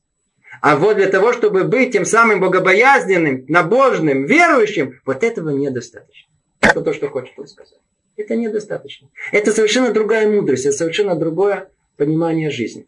А вот для того, чтобы быть тем самым богобоязненным, набожным, верующим, вот этого недостаточно. Это то, что хочет он сказать. Это недостаточно. Это совершенно другая мудрость, это совершенно другое понимание жизни.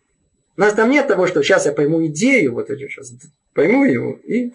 У нас там нет того, что сейчас я пойму идею, вот это сейчас пойму ее, и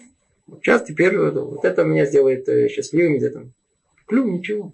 сейчас теперь вот это меня сделает э, счастливым где-то. Клю, ничего.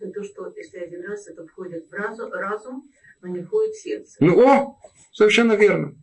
Это то, что если один раз это входит в разум, разум но не входит в сердце. Ну, о, совершенно верно.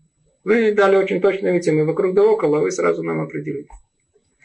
Вы дали очень точные темы вокруг да около, вы сразу нам определили.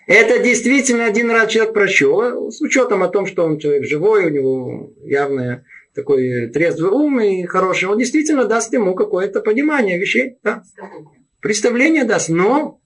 Это действительно один раз человек прочел, с учетом о том, что он человек живой, у него явное такой трезвый ум и хороший, он действительно даст ему какое-то понимание вещей. Да? Представление даст, но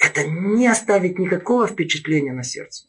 это не оставит никакого впечатления на сердце.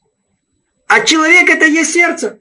А человек это есть сердце.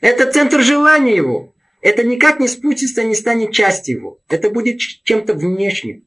Это центр желания его это никак не спустится, не станет частью его. Это будет чем-то внешним.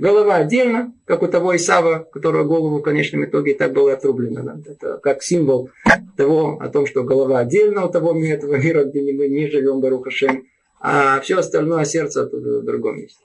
Голова отдельно, как у того Исава, которого голову в конечном итоге и так было отрублено. Это как символ того, о том, что голова отдельно у того этого мира, где мы не живем, Барухашем, а все остальное сердце в другом месте.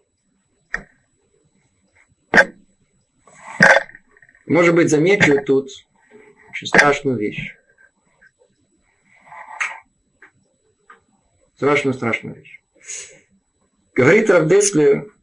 Может быть, замечу тут очень страшную вещь. Страшную-страшную вещь. Говорит Равдеслер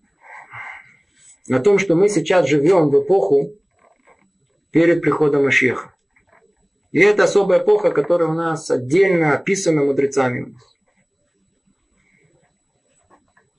о том, что мы сейчас живем в эпоху перед приходом Машеха. И это особая эпоха, которая у нас отдельно описана мудрецами.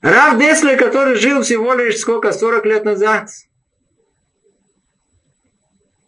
Рав Деслер, который жил всего лишь сколько, 40 лет назад.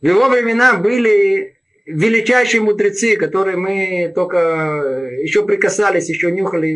В его времена были величайшие мудрецы, которые мы только еще прикасались, еще нюхали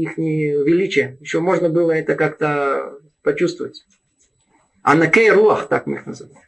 их величие. Еще можно было это как-то почувствовать. Анакей Руах, так мы их называем.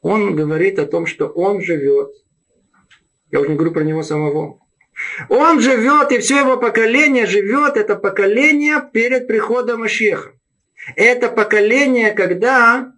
Он говорит о том, что он живет. Я уже не говорю про него самого. Он живет, и все его поколение живет, это поколение перед приходом Машеха. Это поколение, когда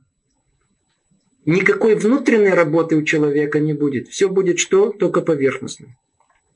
никакой внутренней работы у человека не будет. Все будет что? Только поверхностно.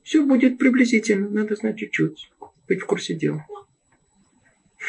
Все будет приблизительно. Надо знать чуть-чуть. Быть в курсе дела.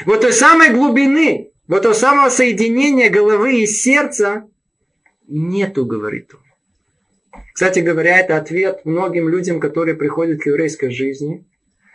Вот той самой глубины, вот того самого соединения головы и сердца нету, говорит он. Кстати говоря, это ответ многим людям, которые приходят к еврейской жизни.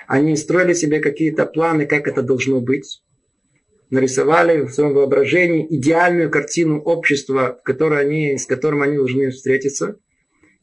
Они строили себе какие-то планы, как это должно быть нарисовали в своем воображении идеальную картину общества, в которой они, с которым они должны встретиться.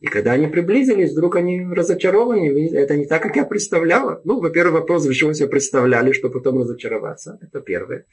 И когда они приблизились, вдруг они разочарованы. Это не так, как я представляла. Ну, во-первых, вопрос, для чего себе представляли, чтобы потом разочароваться. Это первое.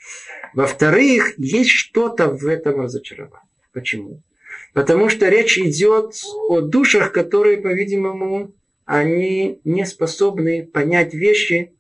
Во-вторых, есть что-то в этом разочаровании. Почему? Потому что речь идет о душах, которые, по-видимому, они не способны понять вещи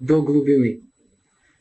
до глубины.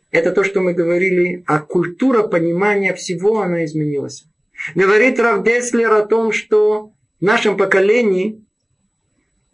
Это то, что мы говорили, а культура понимания всего, она изменилась. Говорит Рав Деслер о том, что нашем поколении,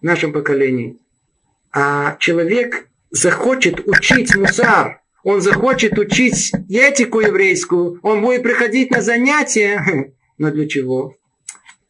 в нашем поколении, а человек захочет учить мусар, он захочет учить этику еврейскую, он будет приходить на занятия. Но для чего?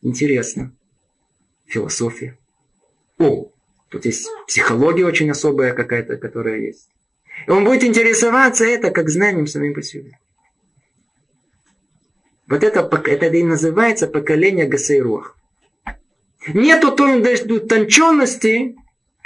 Интересно. Философия. О, тут есть психология очень особая какая-то, которая есть. И он будет интересоваться это как знанием самим по себе. Вот это, это и называется поколение Гасейруах. Нету той тонченности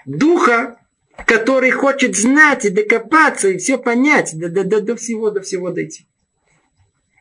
духа, который хочет знать и докопаться, и все понять, до, до, до, до всего, до всего дойти.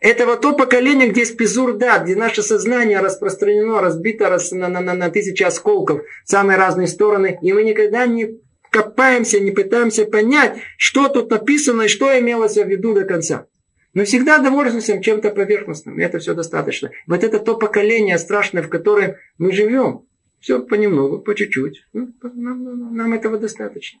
Это вот то поколение, где спизур да, где наше сознание распространено, разбито на, на, на, на тысячи осколков в самые разные стороны, и мы никогда не копаемся, не пытаемся понять, что тут написано и что имелось в виду до конца. Мы всегда довольствуемся чем-то поверхностным, и это все достаточно. Вот это то поколение страшное, в котором мы живем. Все понемногу, по чуть-чуть. Ну, нам, нам этого достаточно.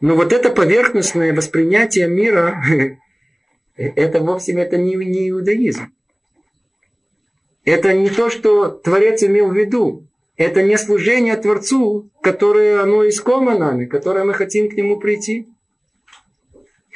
Но вот это поверхностное воспринятие мира, это вовсе это не, не иудаизм. Это не то, что Творец имел в виду. Это не служение Творцу, которое оно искомо нами, которое мы хотим к нему прийти.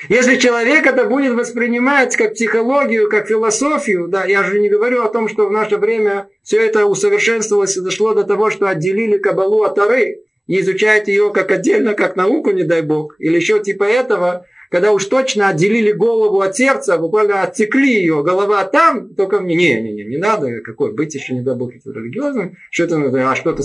Если человек это будет воспринимать как психологию, как философию, да, я же не говорю о том, что в наше время все это усовершенствовалось и дошло до того, что отделили Кабалу от Тары и изучают ее как отдельно, как науку, не дай бог, или еще типа этого, когда уж точно отделили голову от сердца, буквально оттекли ее, голова там, только мне, не, не, не, не надо, какой, быть еще, не дай бог, религиозным, что это надо, а что-то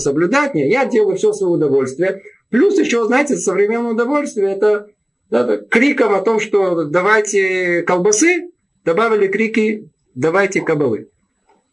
соблюдать, не, я делаю все свое удовольствие. Плюс еще, знаете, современное удовольствие, это да, криком о том, что давайте колбасы, добавили крики давайте кабалы.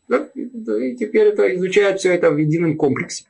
Да, и теперь это изучают все это в едином комплексе.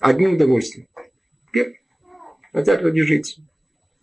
Одним удовольствием. Хотят люди жить.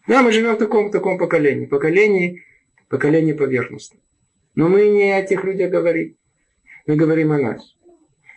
Да, мы живем в таком, таком поколении. Поколении, поколении поверхностном. Но мы не о тех людях говорим. Мы говорим о нас.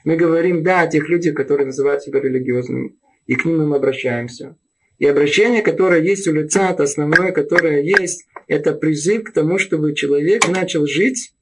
Мы говорим, да, о тех людях, которые называют себя религиозными. И к ним мы обращаемся. И обращение, которое есть у лица, это основное, которое есть, это призыв к тому, чтобы человек начал жить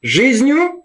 жизнью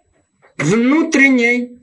внутренней.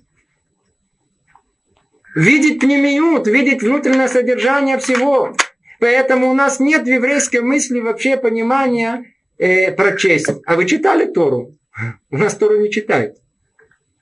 Видеть пнемиют, видеть внутреннее содержание всего. Поэтому у нас нет в еврейской мысли вообще понимания э, прочесть. А вы читали Тору? У нас Тору не читают.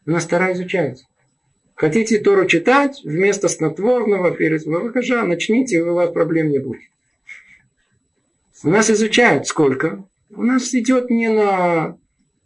У нас Тора изучается. Хотите Тору читать вместо снотворного перед Вавахажа, начните, у вас проблем не будет. У нас изучают сколько? У нас идет не на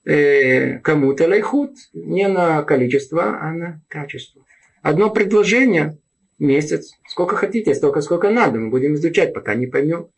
э, кому-то лайхут, не на количество, а на качество. Одно предложение месяц, сколько хотите, столько, сколько надо. Мы будем изучать, пока не поймем.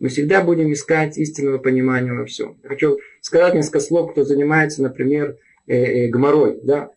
Мы всегда будем искать истинного понимания во всем. Хочу сказать несколько слов, кто занимается, например, э, э, гморой. Да?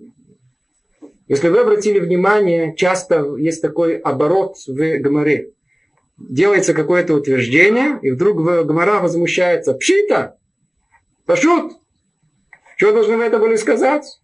Если вы обратили внимание, часто есть такой оборот в Гамаре. Делается какое-то утверждение, и вдруг Гамара возмущается. Пшита! Пашут! Что должны вы это были сказать?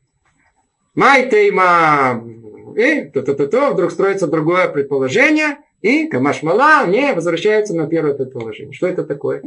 Майтейма! И то-то-то-то, вдруг строится другое предположение, и Камашмала не возвращается на первое предположение. Что это такое?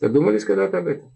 Задумались когда-то об этом?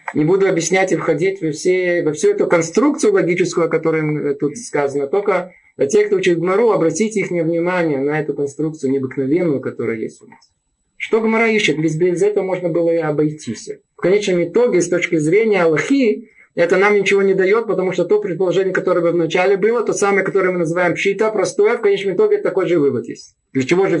Не буду объяснять и входить во, все, во всю эту конструкцию логическую, о которой тут сказано. Только для тех, кто учит Гмару, обратите их внимание на эту конструкцию необыкновенную, которая есть у нас. Что Гмара ищет? Без, без этого можно было и обойтись. В конечном итоге, с точки зрения Аллахи, это нам ничего не дает, потому что то предположение, которое бы вначале было, то самое, которое мы называем пшита, простое, в конечном итоге такой же вывод есть. Для чего же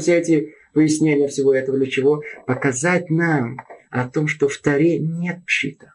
все эти выяснения всего этого? Для чего? Показать нам о том, что в Таре нет пшита.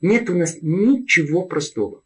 Нет у нас ничего простого.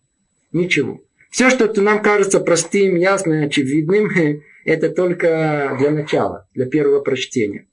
Ничего. Все, что нам кажется простым, ясным, очевидным, это только для начала, для первого прочтения.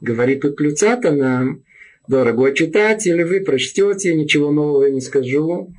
Говорит тут Люцата нам, дорогой читатель, вы прочтете, ничего нового не скажу.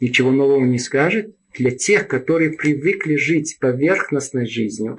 Ничего нового не скажет. Для тех, которые привыкли жить поверхностной жизнью,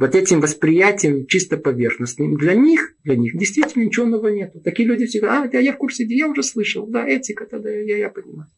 вот этим восприятием чисто поверхностным, для них, для них действительно ничего нового нет. Такие люди всегда, а, я в курсе, я уже слышал, да, этика, тогда я, я понимаю.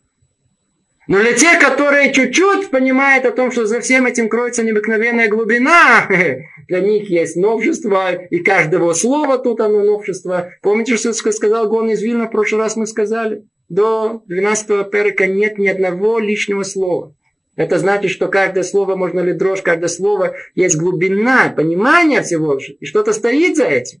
Но для тех, которые чуть-чуть понимают о том, что за всем этим кроется необыкновенная глубина, для них есть новшество, и каждого слова тут оно новшество. Помните, что сказал Гон из Вильна, в прошлый раз мы сказали? До 12 перека нет ни одного лишнего слова. Это значит, что каждое слово, можно ли дрожь, каждое слово, есть глубина, понимание всего, и что-то стоит за этим.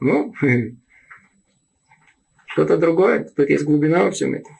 Ну, что-то другое, тут есть глубина во всем этом.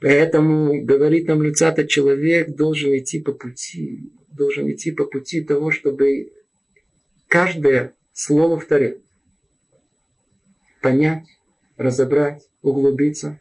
Поэтому, говорит нам Люцата, человек должен идти по пути, должен идти по пути того, чтобы каждое слово в Таре понять, разобрать, углубиться.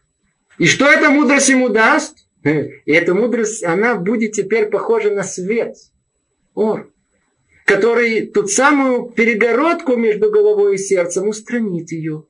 И что эта мудрость ему даст? И эта мудрость, она будет теперь похожа на свет. Ор который ту самую перегородку между головой и сердцем устранит ее.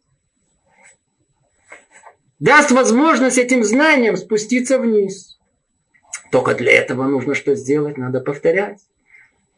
Даст возможность этим знаниям спуститься вниз. Только для этого нужно что сделать? Надо повторять.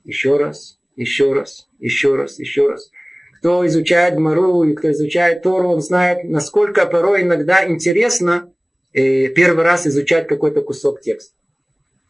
Еще раз, еще раз, еще раз, еще раз. Кто изучает Мару и кто изучает Тору, он знает, насколько порой иногда интересно первый раз изучать какой-то кусок текста.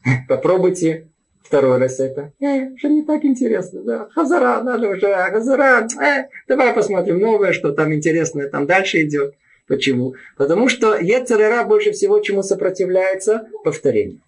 Попробуйте Второй раз это. Э, уже не так интересно. Да. Хазара, надо уже. Хазара. Э, давай посмотрим новое, что там интересное там дальше идет. Почему? Потому что Ецерера больше всего чему сопротивляется? Повторению.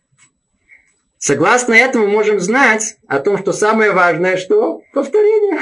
Согласно этому можем знать о том, что самое важное, что повторение.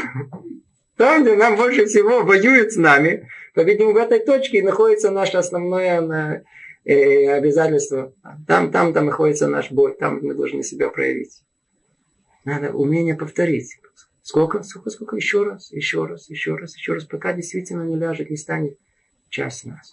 Там, где нам больше всего воюют с нами, по-видимому, в этой точке находится наше основное э, обязательство. Там, там, там находится наш бой, там мы должны себя проявить. Надо умение повторить. Сколько, сколько, сколько, еще раз, еще раз, еще раз, еще раз, пока действительно не ляжет, не станет часть нас.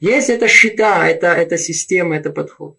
Есть эта щита, это, это система, это подход.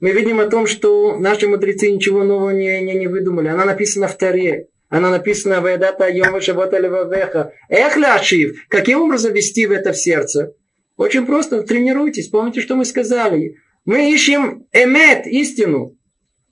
Мы видим о том, что наши мудрецы ничего нового не, не, не выдумали. Она написана в Таре. Она написана в Эдата Йома Шавота Левавеха. Эх, Ляшив, каким образом вести в это в сердце? Очень просто, тренируйтесь. Помните, что мы сказали? Мы ищем эмет, истину.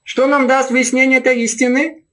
Что нам даст выяснение этой истины?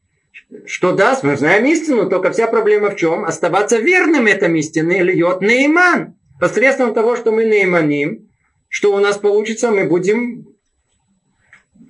Что даст? Мы знаем истину, только вся проблема в чем? Оставаться верным этой истине льет Нейман. Посредством того, что мы нейманим, что у нас получится, мы будем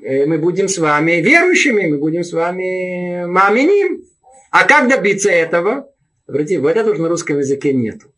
э, мы будем с вами верующими, мы будем с вами маминим. А как добиться этого? Смотрите, в этом уже на русском языке нету.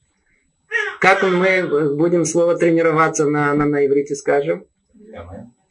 Как мы будем слово тренироваться на, на, на иврите, скажем?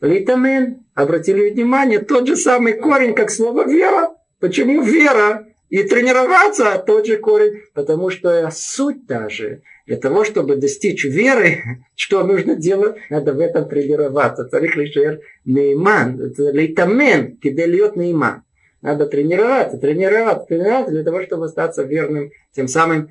Литамен. Обратили внимание, тот же самый корень, как слово вера. Почему вера? И тренироваться тот же корень, потому что суть та же. Для того, чтобы достичь веры, что нужно делать? Надо в этом тренироваться. Тарих лишер нейман. Лейтамен, кидельет нейман. Надо тренироваться, тренироваться, тренироваться для того, чтобы остаться верным, тем самым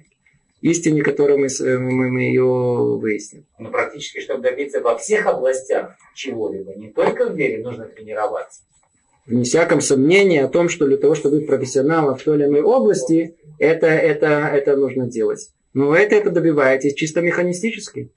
истине, которую мы, мы, мы ее выясним. Но практически, чтобы добиться во всех областях чего-либо, не только в вере, нужно тренироваться. Не всяком сомнении о том, что для того, чтобы быть профессионалом в той или иной области, это, это, это нужно делать. Но это, это добиваетесь чисто механистически.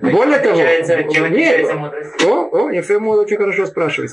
Более того, нет, о, о, Ефрем очень хорошо спрашивает.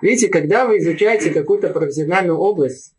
Видите, когда вы изучаете какую-то профессиональную область,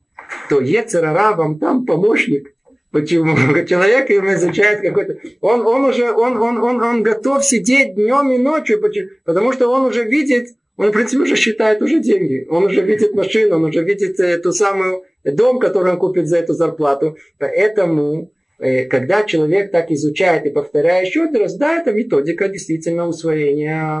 то Ецерара вам там помощник – Почему? Человек им изучает какой-то... Он, он уже, он, он, он, он готов сидеть днем и ночью, потому что он уже видит, он, в принципе, уже считает уже деньги. Он уже видит машину, он уже видит э, ту самую дом, который он купит за эту зарплату. Поэтому, э, когда человек так изучает и повторяет еще раз, да, это методика действительно усвоения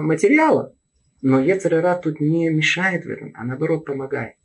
материала. Но Ецерера тут не мешает в а наоборот помогает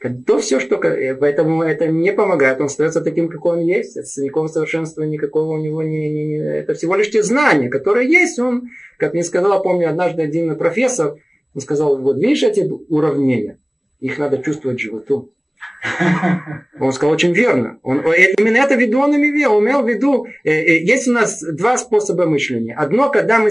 то все, что... Э, поэтому это не помогает. Он остается таким, какой он есть. Никакого совершенства никакого у него не, не, не... Это всего лишь те знания, которые есть. Он, как мне сказал, помню, однажды один профессор, он сказал, вот видишь эти уравнения? Их надо чувствовать животу. Он сказал очень верно. Он, именно это виду он имел. Имел в виду, э, э, есть у нас два способа мышления. Одно, когда мы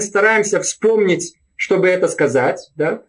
стараемся вспомнить, чтобы это сказать, да,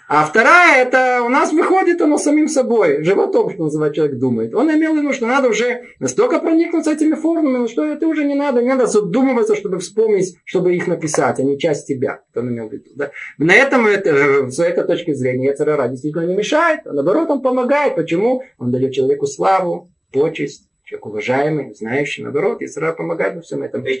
а вторая, это у нас выходит оно самим собой, животом, что называется, человек думает. Он имел в виду, что надо уже настолько проникнуться этими формами, что это уже не надо, не надо задумываться, чтобы вспомнить, чтобы их написать, они часть тебя. Он имел в виду. Да? На этом, это, с этой точки зрения, ЦРРА действительно не мешает, а наоборот, он помогает. Почему? Он дает человеку славу, почесть, человек уважаемый, знающий, наоборот, ЦРРА помогает во всем этом. То есть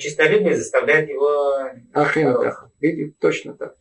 чистолюбие заставляет его... Ахен, так. Точно так.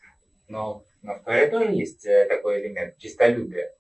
Но но в Торе тоже есть э, такой элемент чистолюбия.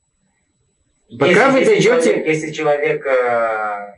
Пока если, вы дойдете... Человек, если человек... Э,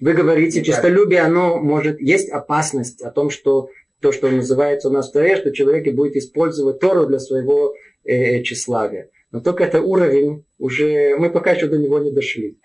вы говорите, чистолюбие, оно может... Есть опасность о том, что то, что называется у нас в Торе, что человек будет использовать Тору для своего э, тщеславия. Но только это уровень уже... Мы пока еще до него не дошли.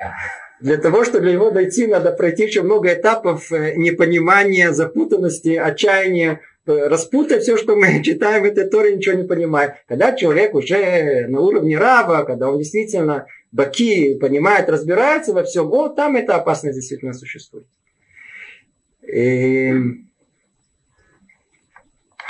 Для того, чтобы него дойти, надо пройти еще много этапов э, непонимания, запутанности, отчаяния, распутать все, что мы читаем в этой Торе, ничего не понимаем. Когда человек уже на уровне раба, когда он действительно баки понимает, разбирается во всем, вот там эта опасность действительно существует. И...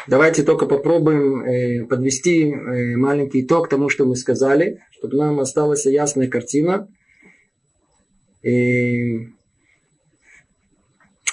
Давайте только попробуем э, подвести э, маленький итог тому, что мы сказали, чтобы нам осталась ясная картина. И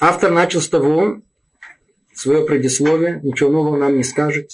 автор начал с того, свое предисловие, ничего нового нам не скажет.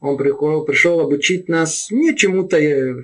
Он пришел, пришел обучить нас не чему-то, э,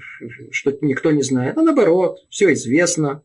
что никто не знает, а наоборот, все известно.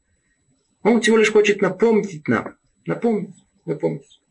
Он всего лишь хочет напомнить нам, напомнить, напомнить.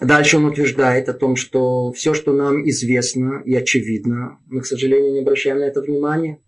Дальше он утверждает о том, что все, что нам известно и очевидно, мы, к сожалению, не обращаем на это внимания.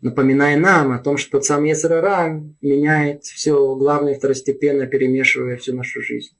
Напоминая нам о том, что сам Есрара меняет все главное второстепенно, перемешивая всю нашу жизнь.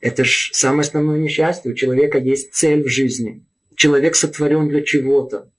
Это же самое основное несчастье. У человека есть цель в жизни. Человек сотворен для чего-то.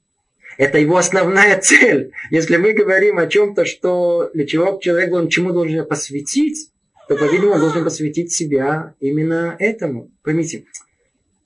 Это его основная цель. Если мы говорим о чем-то, что для чего человек должен, чему должен посвятить, то, по-видимому, он должен посвятить себя именно этому. Поймите,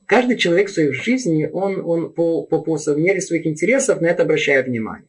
каждый человек в своей жизни, он, он по, по, по мере своих интересов на это обращает внимание.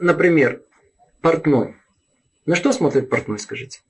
Например, портной. На что смотрит портной, скажите?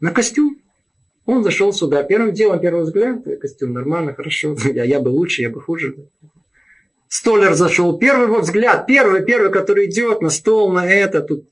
На костюм. Он зашел сюда. Первым делом, первый взгляд, костюм нормально, хорошо. Я, я бы лучше, я бы хуже. Столер зашел. Первый вот взгляд, первый, первый, который идет на стол, на это. Тут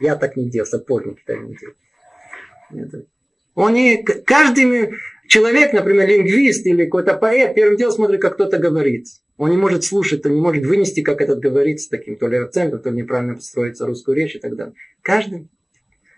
я так не делал, сапожники так не делают. Он не, каждый человек, например, лингвист или какой-то поэт, первым делом смотрит, как кто-то говорит. Он не может слушать, он не может вынести, как этот говорит, с таким то ли акцентом, то ли неправильно построится русскую речь и так далее. Каждый.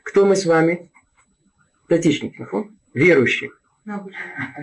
Кто мы с вами? Татичник, верующий.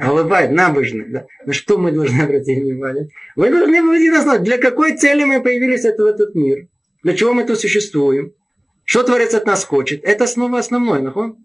Улыбает, набожный. Да. На что мы должны обратить внимание? Вы должны быть для какой цели мы появились в этот мир? Для чего мы тут существуем? Что Творец от нас хочет? Это снова основное, нахон?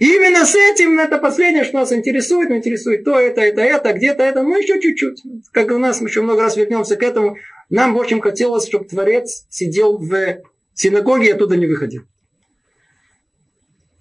Именно с этим, это последнее, что нас интересует, но интересует то, это, это, это, где-то это, ну еще чуть-чуть. Как у нас, мы еще много раз вернемся к этому. Нам, в общем, хотелось, чтобы Творец сидел в синагоге и оттуда не выходил.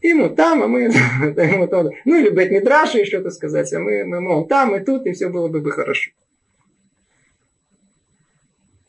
Ему там, а мы ему там. Ну, или быть Мидраши, и что-то сказать, а мы, мы мол, там и тут, и все было бы, бы хорошо.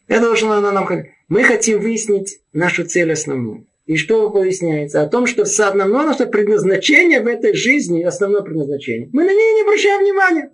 Это должно нам... Мы хотим выяснить нашу цель основную. И что выясняется? О том, что основное наше предназначение в этой жизни, основное предназначение, мы на нее не обращаем внимания.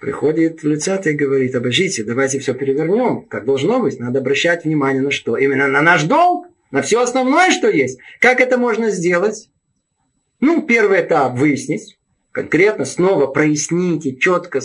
Приходит лицатый и говорит, обождите, давайте все перевернем, как должно быть. Надо обращать внимание на что? Именно на наш долг, на все основное, что есть. Как это можно сделать? Ну, первый этап выяснить, конкретно, снова проясните, четко,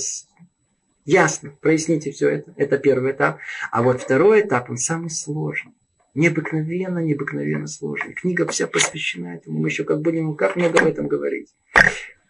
ясно, проясните все это. Это первый этап. А вот второй этап, он самый сложный необыкновенно, необыкновенно сложный. Книга вся посвящена этому. Мы еще как будем, как много об этом говорить.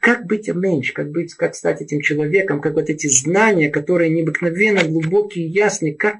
Как быть меньше, как быть, как стать этим человеком, как вот эти знания, которые необыкновенно глубокие, ясные, как,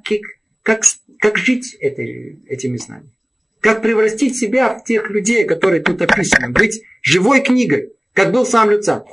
как, как жить этой, этими знаниями. Как превратить себя в тех людей, которые тут описаны. Быть живой книгой, как был сам Люцат.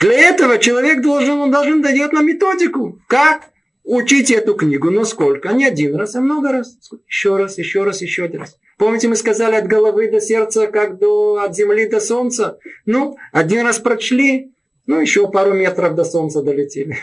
Для этого человек должен, он должен дать нам методику. Как? Учите эту книгу, но сколько? Не один раз, а много раз. Еще раз, еще раз, еще один раз. Помните, мы сказали от головы до сердца, как до, от земли до солнца? Ну, один раз прочли, ну, еще пару метров до солнца долетели.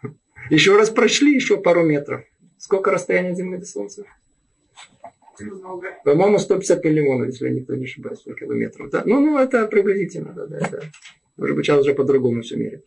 Еще раз прошли, еще пару метров. Сколько расстояние от земли до солнца? По-моему, 150 миллионов, если никто не ошибается, километров. Да? Ну, ну, это приблизительно. Да, да, да. Может быть, сейчас уже по-другому все меряет.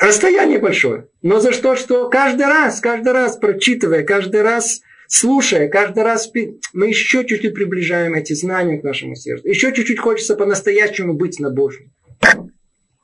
Расстояние большое. Но за что, что каждый раз, каждый раз прочитывая, каждый раз слушая, каждый раз мы еще чуть-чуть приближаем эти знания к нашему сердцу. Еще чуть-чуть хочется по-настоящему быть на Божьем.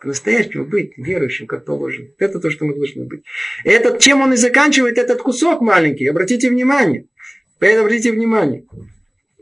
По-настоящему быть верующим, как положено. Это то, что мы должны быть. Этот, чем он и заканчивает этот кусок маленький, обратите внимание. Поэтому обратите внимание.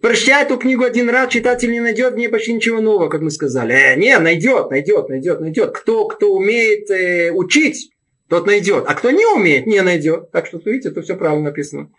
Прочитая эту книгу один раз, читатель не найдет в ней почти ничего нового, как мы сказали. Э, не, найдет, найдет, найдет, найдет. Кто, кто умеет э, учить, тот найдет. А кто не умеет, не найдет. Так что, видите, это все правильно написано.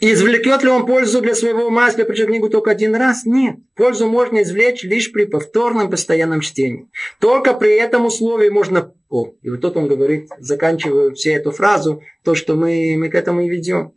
Извлекет ли он пользу для своего ума, если книгу только один раз? Нет. Пользу можно извлечь лишь при повторном постоянном чтении. Только при этом условии можно... О, и вот тут он говорит, заканчивая всю эту фразу, то, что мы, мы к этому и ведем.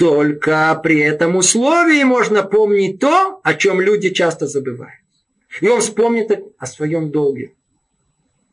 Только при этом условии можно помнить то, о чем люди часто забывают. И он вспомнит о своем долге,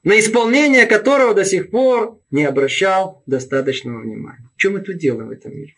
на исполнение которого до сих пор не обращал достаточного внимания. Что мы тут делаем в этом мире?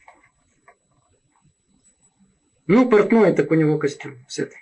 Ну, портной, так у него костюм. С этой.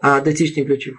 А датичник для чего?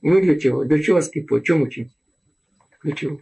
Ну, для чего? Для чего скипо? Чем учить? Для чего?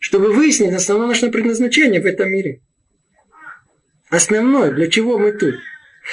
Чтобы выяснить основное наше предназначение в этом мире. Основное, для чего мы тут.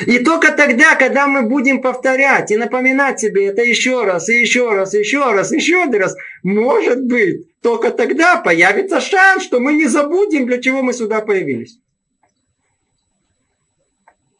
И только тогда, когда мы будем повторять и напоминать себе это еще раз, и еще раз, и еще раз, и еще один раз, может быть, только тогда появится шанс, что мы не забудем, для чего мы сюда появились.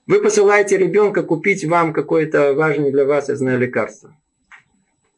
Вы посылаете ребенка купить вам какое-то важное для вас, я знаю, лекарство.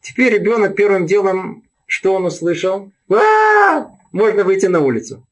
Теперь ребенок первым делом, что он услышал? А-а-а! Можно выйти на улицу.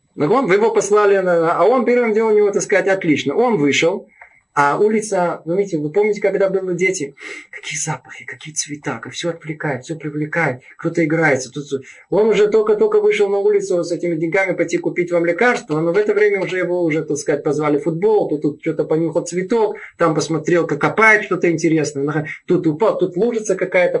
Вы его послали, а он первым делом него, так сказать, отлично. Он вышел, а улица, вы видите, вы помните, когда были дети, какие запахи, какие цвета, как все отвлекает, все привлекает, кто-то играется. Тут... Он уже только-только вышел на улицу с этими деньгами пойти купить вам лекарство, но в это время уже его уже, так сказать, позвали в футбол, тут, тут что-то понюхал цветок, там посмотрел, как копает что-то интересное, тут упал, тут лужица какая-то,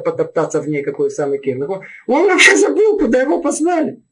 потоптаться в ней, какой самый кем. Он вообще забыл, куда его послали.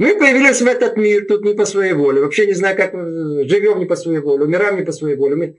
Мы появились в этот мир тут не по своей воле. Вообще не знаю, как мы живем не по своей воле, умираем не по своей воле. Мы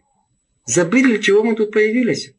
забыли, для чего мы тут появились.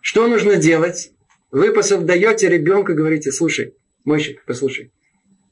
Что нужно делать? Вы даете ребенка, говорите, слушай, мальчик, послушай,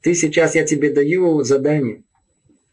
ты сейчас, я тебе даю задание.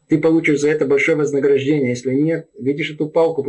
Ты получишь за это большое вознаграждение. Если нет, видишь эту палку.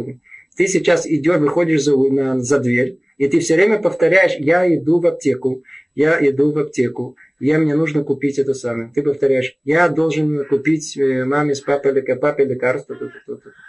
Ты сейчас идешь, выходишь за, на, за дверь, и ты все время повторяешь, я иду в аптеку, я иду в аптеку, я, мне нужно купить это самое. Ты повторяешь, я должен купить э, маме с папой, папе лекарство,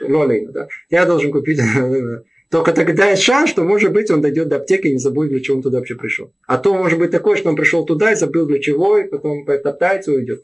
лолей, да? я должен купить только тогда есть шанс, что, может быть, он дойдет до аптеки и не забудет, для чего он туда вообще пришел. А то может быть такое, что он пришел туда и забыл для чего, и потом топтается и уйдет.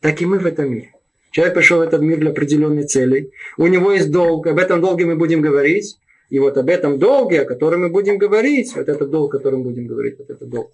Так и мы в этом мире. Человек пришел в этот мир для определенной цели. У него есть долг. Об этом долге мы будем говорить. И вот об этом долге, о котором мы будем говорить, вот этот долг, о котором мы будем говорить, вот этот долг.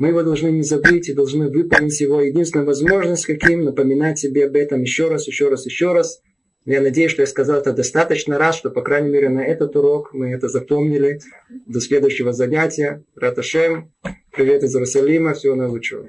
Мы его должны не забыть и должны выполнить его. Единственная возможность, каким напоминать себе об этом еще раз, еще раз, еще раз. Я надеюсь, что я сказал это достаточно раз, что, по крайней мере, на этот урок мы это запомнили. До следующего занятия. Раташем. Привет из Иерусалима. Всего наилучшего.